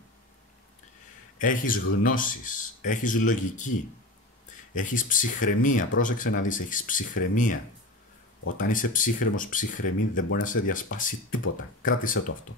έχεις γνώσεις, έχεις λογική, έχεις ψυχραιμία, πρόσεξε να δεις, έχεις ψυχραιμία. Όταν είσαι ψύχρεμος, ψυχραιμή, δεν μπορεί να σε διασπάσει τίποτα. Κράτησε το αυτό.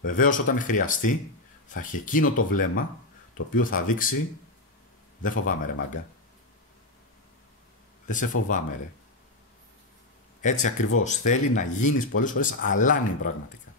Βεβαίως όταν χρειαστεί, θα έχει εκείνο το βλέμμα, το οποίο θα δείξει, δεν φοβάμαι ρε μάγκα. Δεν σε φοβάμαι ρε. Έτσι ακριβώς θέλει να γίνεις πολλές φορές αλάνι πραγματικά.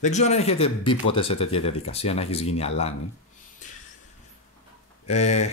Δεν ξέρω αν έχετε μπει ποτέ σε τέτοια διαδικασία, να έχεις γίνει αλάνη. Ε,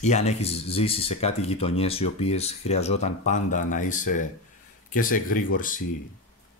ή αν έχεις ζήσει σε κάτι γειτονιές οι οποίες χρειαζόταν πάντα να είσαι και σε εγρήγορση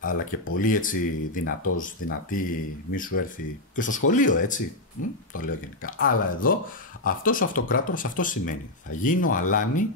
αλλά και πολύ έτσι δυνατός, δυνατή, μη σου έρθει και στο σχολείο έτσι, το λέω γενικά. Αλλά εδώ αυτός ο αυτοκράτορας αυτό σημαίνει. Θα γίνω αλάνη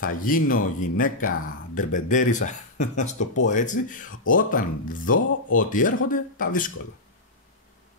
θα γίνω γυναίκα ντερμπεντέρισα, να το πω έτσι, όταν δω ότι έρχονται τα δύσκολα.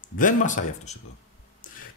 Δεν μασάει αυτός εδώ.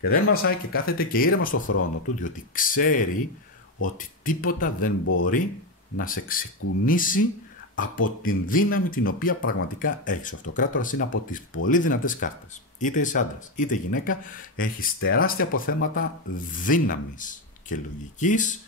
Και δεν μασάει και κάθεται και ήρεμα στο θρόνο του, διότι ξέρει ότι τίποτα δεν μπορεί να σε ξεκουνήσει από την δύναμη την οποία πραγματικά έχεις. Ο αυτοκράτορας είναι από τις πολύ δυνατές κάρτες. Είτε είσαι άντρας, είτε γυναίκα, έχεις τεράστια αποθέματα δύναμης και λογικής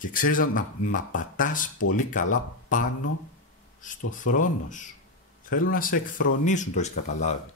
και ξέρεις να, να πατάς πολύ καλά πάνω στο θρόνο σου. Θέλουν να σε εκθρονίσουν, το έχεις καταλάβει.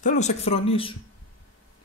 Θέλω να σε εκθρονίσουν.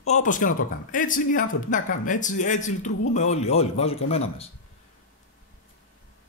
Όπως και να το κάνω. Έτσι είναι οι άνθρωποι. Να κάνουμε. Έτσι, έτσι λειτουργούμε όλοι. Όλοι. Βάζω και εμένα μέσα.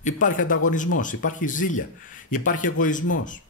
Υπάρχει ανταγωνισμός. Υπάρχει ζήλια. Υπάρχει εγωισμός.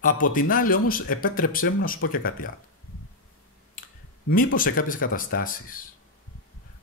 Από την άλλη όμως επέτρεψέ μου να σου πω και κάτι άλλο. Μήπως σε κάποιες καταστάσεις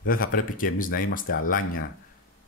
δεν θα πρέπει και εμείς να είμαστε αλάνια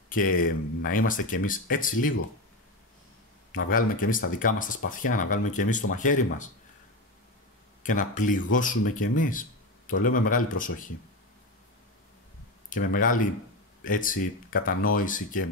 και να είμαστε και εμείς έτσι λίγο; Να βγάλουμε και εμείς τα δικά μας τα σπαθιά, να βγάλουμε και εμείς το μαχαίρι μας και να πληγώσουμε και εμείς; Το λέω με μεγάλη προσοχή και με μεγάλη έτσι κατανόηση και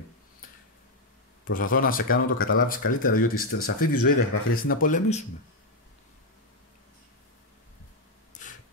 προσπαθώ να σε κάνω να το καταλάβεις καλύτερα διότι σε αυτή τη ζωή δεν θα χρειαστεί να πολεμήσουμε.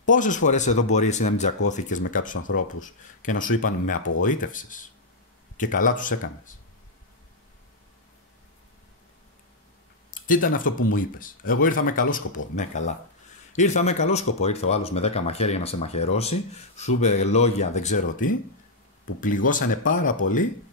Πόσες φορές εδώ μπορείς εσύ να μην τζακώθηκες με κάποιους ανθρώπους και να σου είπαν με απογοήτευσες και καλά τους έκανες. Τι ήταν αυτό που μου είπες; Εγώ ήρθα με καλό σκοπό. Ναι, καλά. Ήρθα με καλό σκοπό. Ήρθε ο άλλος με 10 μαχαίρια να σε μαχαιρώσει. Σου είπε λόγια δεν ξέρω τι. Που πληγώσανε πάρα πολύ.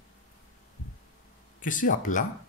Και εσύ απλά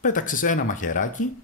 πέταξες ένα μαχαιράκι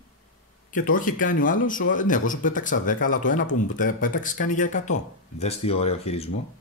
και το όχι κάνει ο άλλος. Ναι, εγώ σου πέταξα 10, αλλά το ένα που μου πέταξες κάνει για 100. Δες τι ωραίο χειρισμό.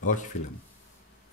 Όχι, φίλε μου.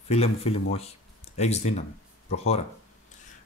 Φίλε μου, φίλε μου, όχι. Έχεις δύναμη. Προχώρα.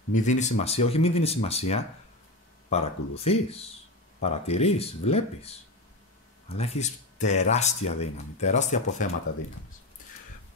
Μη δίνεις σημασία. Όχι, μη δίνεις σημασία. Παρακολουθείς. Παρατηρείς. Βλέπεις. Αλλά έχεις τεράστια δύναμη. Τεράστια αποθέματα δύναμης.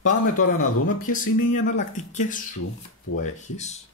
Πάμε τώρα να δούμε ποιες είναι οι εναλλακτικές σου που έχεις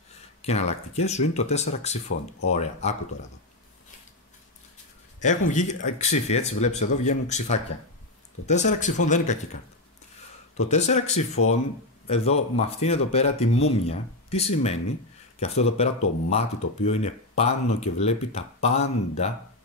και εναλλακτικές σου είναι το 4 ξυφών. Ωραία, άκου τώρα εδώ. Έχουν βγει ξύφοι, έτσι βλέπεις εδώ βγαίνουν ξυφάκια. Το 4 ξυφών δεν είναι κακή κάρτα. Το 4 ξυφών, εδώ με αυτήν εδώ πέρα τη μούμια, τι σημαίνει, και αυτό εδώ πέρα το μάτι το οποίο είναι πάνω και βλέπει τα πάντα,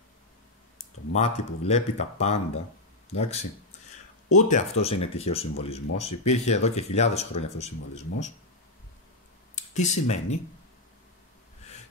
το μάτι που βλέπει τα πάντα, εντάξει, ούτε αυτός είναι τυχαίος συμβολισμός, υπήρχε εδώ και χιλιάδες χρόνια αυτός ο συμβολισμός, τι σημαίνει,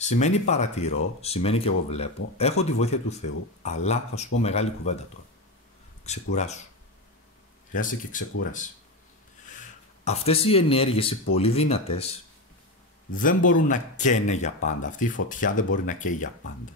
Σημαίνει παρατηρώ, σημαίνει και εγώ βλέπω, έχω τη βοήθεια του Θεού, αλλά θα σου πω μεγάλη κουβέντα τώρα. Ξεκουράσου. Χρειάζεται και ξεκούραση. Αυτές οι ενέργειες, οι πολύ δυνατές, δεν μπορούν να καίνε για πάντα. Αυτή η φωτιά δεν μπορεί να καίει για πάντα.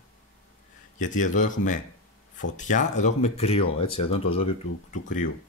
Γιατί εδώ έχουμε φωτιά, εδώ έχουμε κρυό, έτσι, εδώ είναι το ζώδιο του, του κρυού.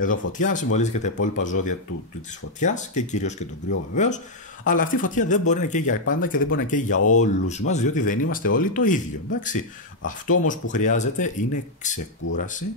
Εδώ φωτιά συμβολίζει και τα υπόλοιπα ζώδια του, του, της φωτιάς και κυρίως και τον κρυό βεβαίως. Αλλά αυτή η φωτιά δεν μπορεί να καίει για πάντα και δεν μπορεί να καίει για όλους μας διότι δεν είμαστε όλοι το ίδιο. Εντάξει. Αυτό όμως που χρειάζεται είναι ξεκούραση.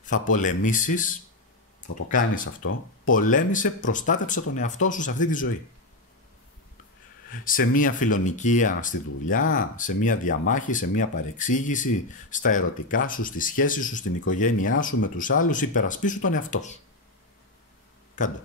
Θα πολεμήσεις, θα το κάνεις αυτό. Πολέμησε, προστάτεψε τον εαυτό σου σε αυτή τη ζωή σε μία φιλονικία στη δουλειά, σε μία διαμάχη, σε μία παρεξήγηση, στα ερωτικά σου, στη σχέση σου, στην οικογένειά σου, με τους άλλους, υπερασπίσου τον εαυτό σου. Κάντε.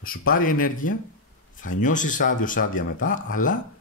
Θα σου πάρει ενέργεια, θα νιώσεις άδειος άδεια μετά, αλλά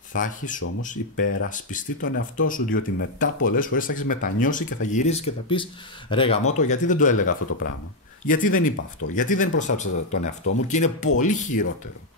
θα έχεις όμως υπερασπιστεί τον εαυτό σου, διότι μετά πολλές φορές θα έχεις μετανιώσει και θα γυρίσεις και θα πεις Ρε γαμώτο, γιατί δεν το έλεγα αυτό το πράγμα; Γιατί δεν είπα αυτό, γιατί δεν προστάτευσα τον εαυτό μου και είναι πολύ χειρότερο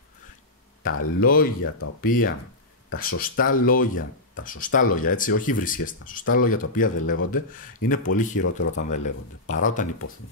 τα λόγια τα οποία, τα σωστά λόγια, τα σωστά λόγια έτσι, όχι βρισιές, τα σωστά λόγια τα οποία δεν λέγονται, είναι πολύ χειρότερο όταν δεν λέγονται, παρά όταν υποθούν.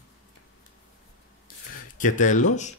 Και τέλος,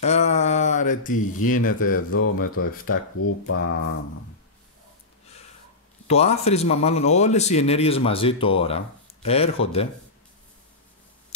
άρε τι γίνεται εδώ με το 7 κούπα. Το άθροισμα, μάλλον όλες οι ενέργειες μαζί τώρα, έρχονται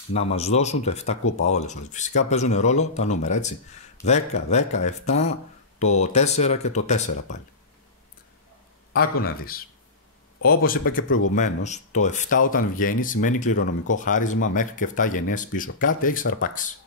να μας δώσουν το 7 κούπα όλες. Φυσικά παίζουν ρόλο τα νούμερα, έτσι. 10, 10, 7, το 4 και το 4 πάλι. Άκου να δεις. Όπως είπα και προηγουμένως, το 7 όταν βγαίνει σημαίνει κληρονομικό χάρισμα μέχρι και 7 γενιές πίσω. Κάτι έχεις αρπάξει.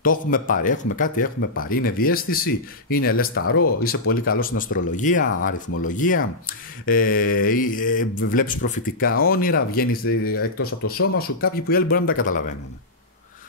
Το έχουμε πάρει, έχουμε κάτι, έχουμε πάρει. Είναι διέστηση, είναι λεσταρό, είσαι πολύ καλός στην αστρολογία, αριθμολογία, ε, ε, βλέπεις προφητικά όνειρα, βγαίνεις ε, εκτός από το σώμα σου. Κάποιοι που οι άλλοι μπορεί να μην τα καταλαβαίνουν.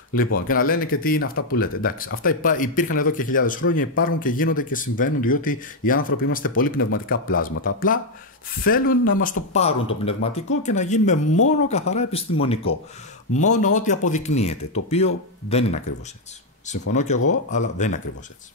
Λοιπόν, και να λένε και τι είναι αυτά που λέτε. Εντάξει, αυτά υπήρχαν εδώ και χιλιάδες χρόνια, υπάρχουν και γίνονται και συμβαίνουν, διότι οι άνθρωποι είμαστε πολύ πνευματικά πλάσματα. Απλά θέλουν να μας το πάρουν το πνευματικό και να γίνουμε μόνο καθαρά επιστημονικό. Μόνο ό,τι αποδεικνύεται, το οποίο δεν είναι ακριβώς έτσι. Συμφωνώ κι εγώ, αλλά δεν είναι ακριβώς έτσι.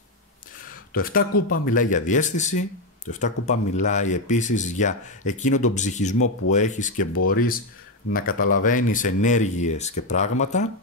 Το 7 κούπα μιλάει για διέστηση, το 7 κούπα μιλάει επίσης για εκείνο τον ψυχισμό που έχεις και μπορείς να καταλαβαίνεις ενέργειες και πράγματα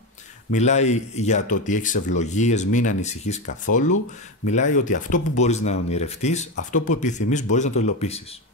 Μιλάει για το ότι έχεις ευλογίες, μην ανησυχείς καθόλου. Μιλάει ότι αυτό που μπορείς να ονειρευτείς, αυτό που επιθυμείς μπορείς να το υλοποιήσεις.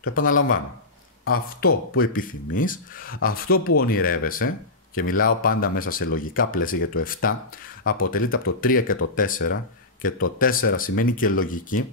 Το επαναλαμβάνω. Αυτό που επιθυμείς, αυτό που ονειρεύεσαι, και μιλάω πάντα μέσα σε λογικά πλαίσια για το 7, αποτελείται από το 3 και το 4, και το 4 σημαίνει και λογική,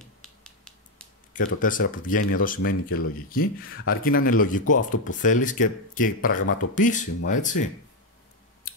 και το 4 που βγαίνει εδώ σημαίνει και λογική, αρκεί να είναι λογικό αυτό που θέλεις και, και πραγματοποιήσιμο, έτσι.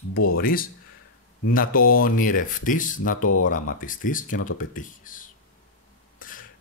Μπορείς να το ονειρευτείς, να το οραματιστείς και να το πετύχεις.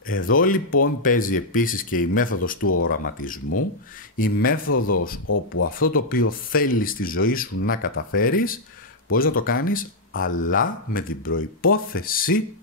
Εδώ λοιπόν παίζει επίσης και η μέθοδος του οραματισμού, η μέθοδος όπου αυτό το οποίο θέλεις στη ζωή σου να καταφέρεις, μπορείς να το κάνεις, αλλά με την προϋπόθεση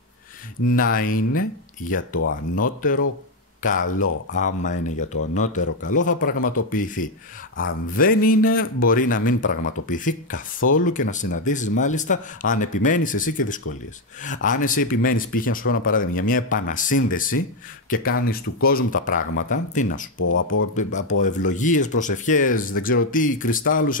να είναι για το ανώτερο καλό. Άμα είναι για το ανώτερο καλό θα πραγματοποιηθεί. Αν δεν είναι μπορεί να μην πραγματοποιηθεί καθόλου και να συναντήσεις μάλιστα αν επιμένεις εσύ και δυσκολίες. Αν εσύ επιμένεις π.χ. να σου πω ένα παράδειγμα για μια επανασύνδεση και κάνεις του κόσμου τα πράγματα, τι να σου πω, από, από ευλογίες, προσευχές, δεν ξέρω τι, κρυστάλλους,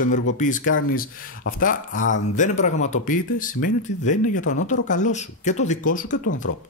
ενεργοποίηση κάνεις, αυτά αν δεν πραγματοποιείται σημαίνει ότι δεν είναι για το ανώτερο καλό σου και το δικό σου και του ανθρώπου.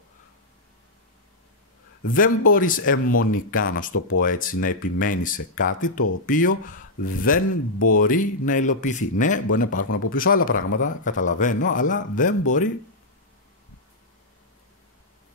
Δεν μπορείς αιμονικά, να σου το πω έτσι, να επιμένεις σε κάτι το οποίο δεν μπορεί να υλοποιηθεί. Ναι, μπορεί να υπάρχουν από πίσω άλλα πράγματα, καταλαβαίνω, αλλά δεν μπορεί.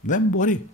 Δεν μπορεί.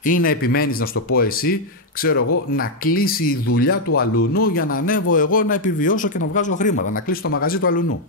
Ή να επιμένεις, να σου το πω εσύ, ξέρω εγώ, να κλείσει η δουλειά του αλουνού για να ανέβω εγώ να επιβιώσω και να βγάζω χρήματα, να κλείσει το μαγαζί του αλουνού.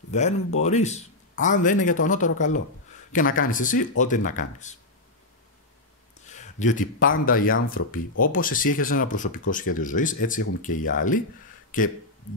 Δεν μπορείς, αν δεν είναι για το ανώτερο καλό και να κάνεις εσύ ό,τι να κάνεις. Διότι πάντα οι άνθρωποι, όπως εσύ έχεις ένα προσωπικό σχέδιο ζωής, έτσι έχουν και οι άλλοι και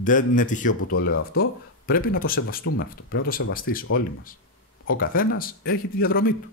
δεν είναι τυχαίο που το λέω αυτό, πρέπει να το σεβαστούμε αυτό. Πρέπει να το σεβαστείς όλοι μας. Ο καθένας έχει τη διαδρομή του.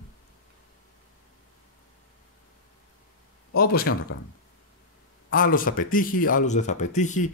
Όπως και να το κάνουμε. Άλλος θα πετύχει, άλλος δεν θα πετύχει.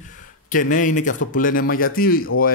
Και ναι, είναι και αυτό που λένε, μα γιατί ο,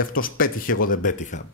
αυτός πέτυχε, εγώ δεν πέτυχα.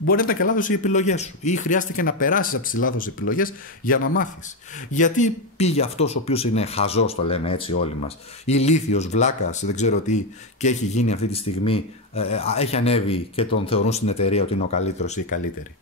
Μπορεί να ήταν και λάθος οι επιλογές σου ή χρειάστηκε να περάσεις από τις λάθος επιλογές για να μάθεις. Γιατί πήγε αυτός ο οποίος είναι χαζός, το λέμε έτσι όλοι μας, ηλίθιος, βλάκας, δεν ξέρω τι, και έχει γίνει αυτή τη στιγμή, ε, ε, έχει ανέβει και τον θεωρούν στην εταιρεία ότι είναι ο καλύτερος ή η καλύτερη.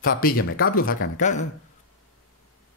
Θα πήγε με κάποιον, θα κάνει κάτι. Ε,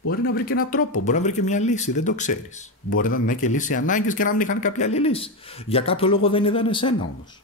μπορεί να βρει και έναν τρόπο, μπορεί να βρει και μια λύση, δεν το ξέρεις. Μπορεί να είναι και λύση ανάγκης και να μην είχαν κάποια άλλη λύση. Για κάποιο λόγο δεν είδαν εσένα όμως.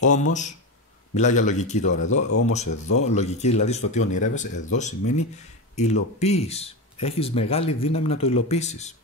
Όμως, μιλάω για λογική τώρα εδώ, όμως εδώ, λογική δηλαδή στο τι ονειρεύεσαι, εδώ σημαίνει υλοποίηση. Έχεις μεγάλη δύναμη να το υλοποιήσει.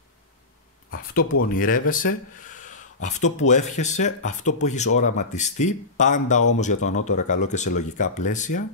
Αυτό που ονειρεύεσαι, αυτό που εύχεσαι, αυτό που έχεις οραματιστεί, πάντα όμως για το ανώτερο καλό και σε λογικά πλαίσια,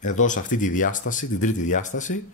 εδώ σε αυτή τη διάσταση, την τρίτη διάσταση,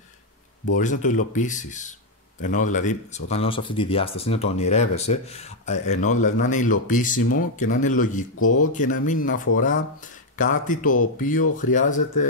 μπορείς να το υλοποιήσεις. Ενώ δηλαδή, όταν λέω σε αυτή τη διάσταση, είναι το ονειρεύεσαι, ε, ενώ δηλαδή να είναι υλοποιήσιμο και να είναι λογικό και να μην αφορά κάτι το οποίο χρειάζεται,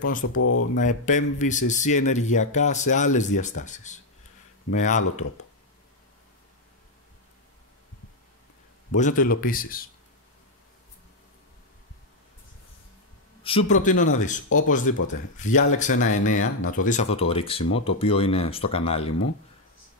πώς να το πω, να επέμβεις εσύ ενεργειακά σε άλλες διαστάσεις. Με άλλο τρόπο. Μπορείς να το υλοποιήσεις. Σου προτείνω να δεις, οπωσδήποτε, διάλεξε ένα εννέα, να το δεις αυτό το ρίξιμο, το οποίο είναι στο κανάλι μου,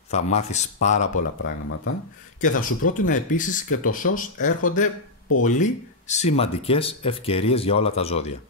θα μάθεις πάρα πολλά πράγματα και θα σου πρότεινα επίσης και το σως έρχονται πολύ σημαντικές ευκαιρίες για όλα τα ζώδια.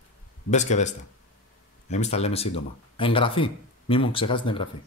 Μπες και δέστα. Εμείς τα λέμε σύντομα. Εγγραφή. Μη μου ξεχάσεις την εγγραφή.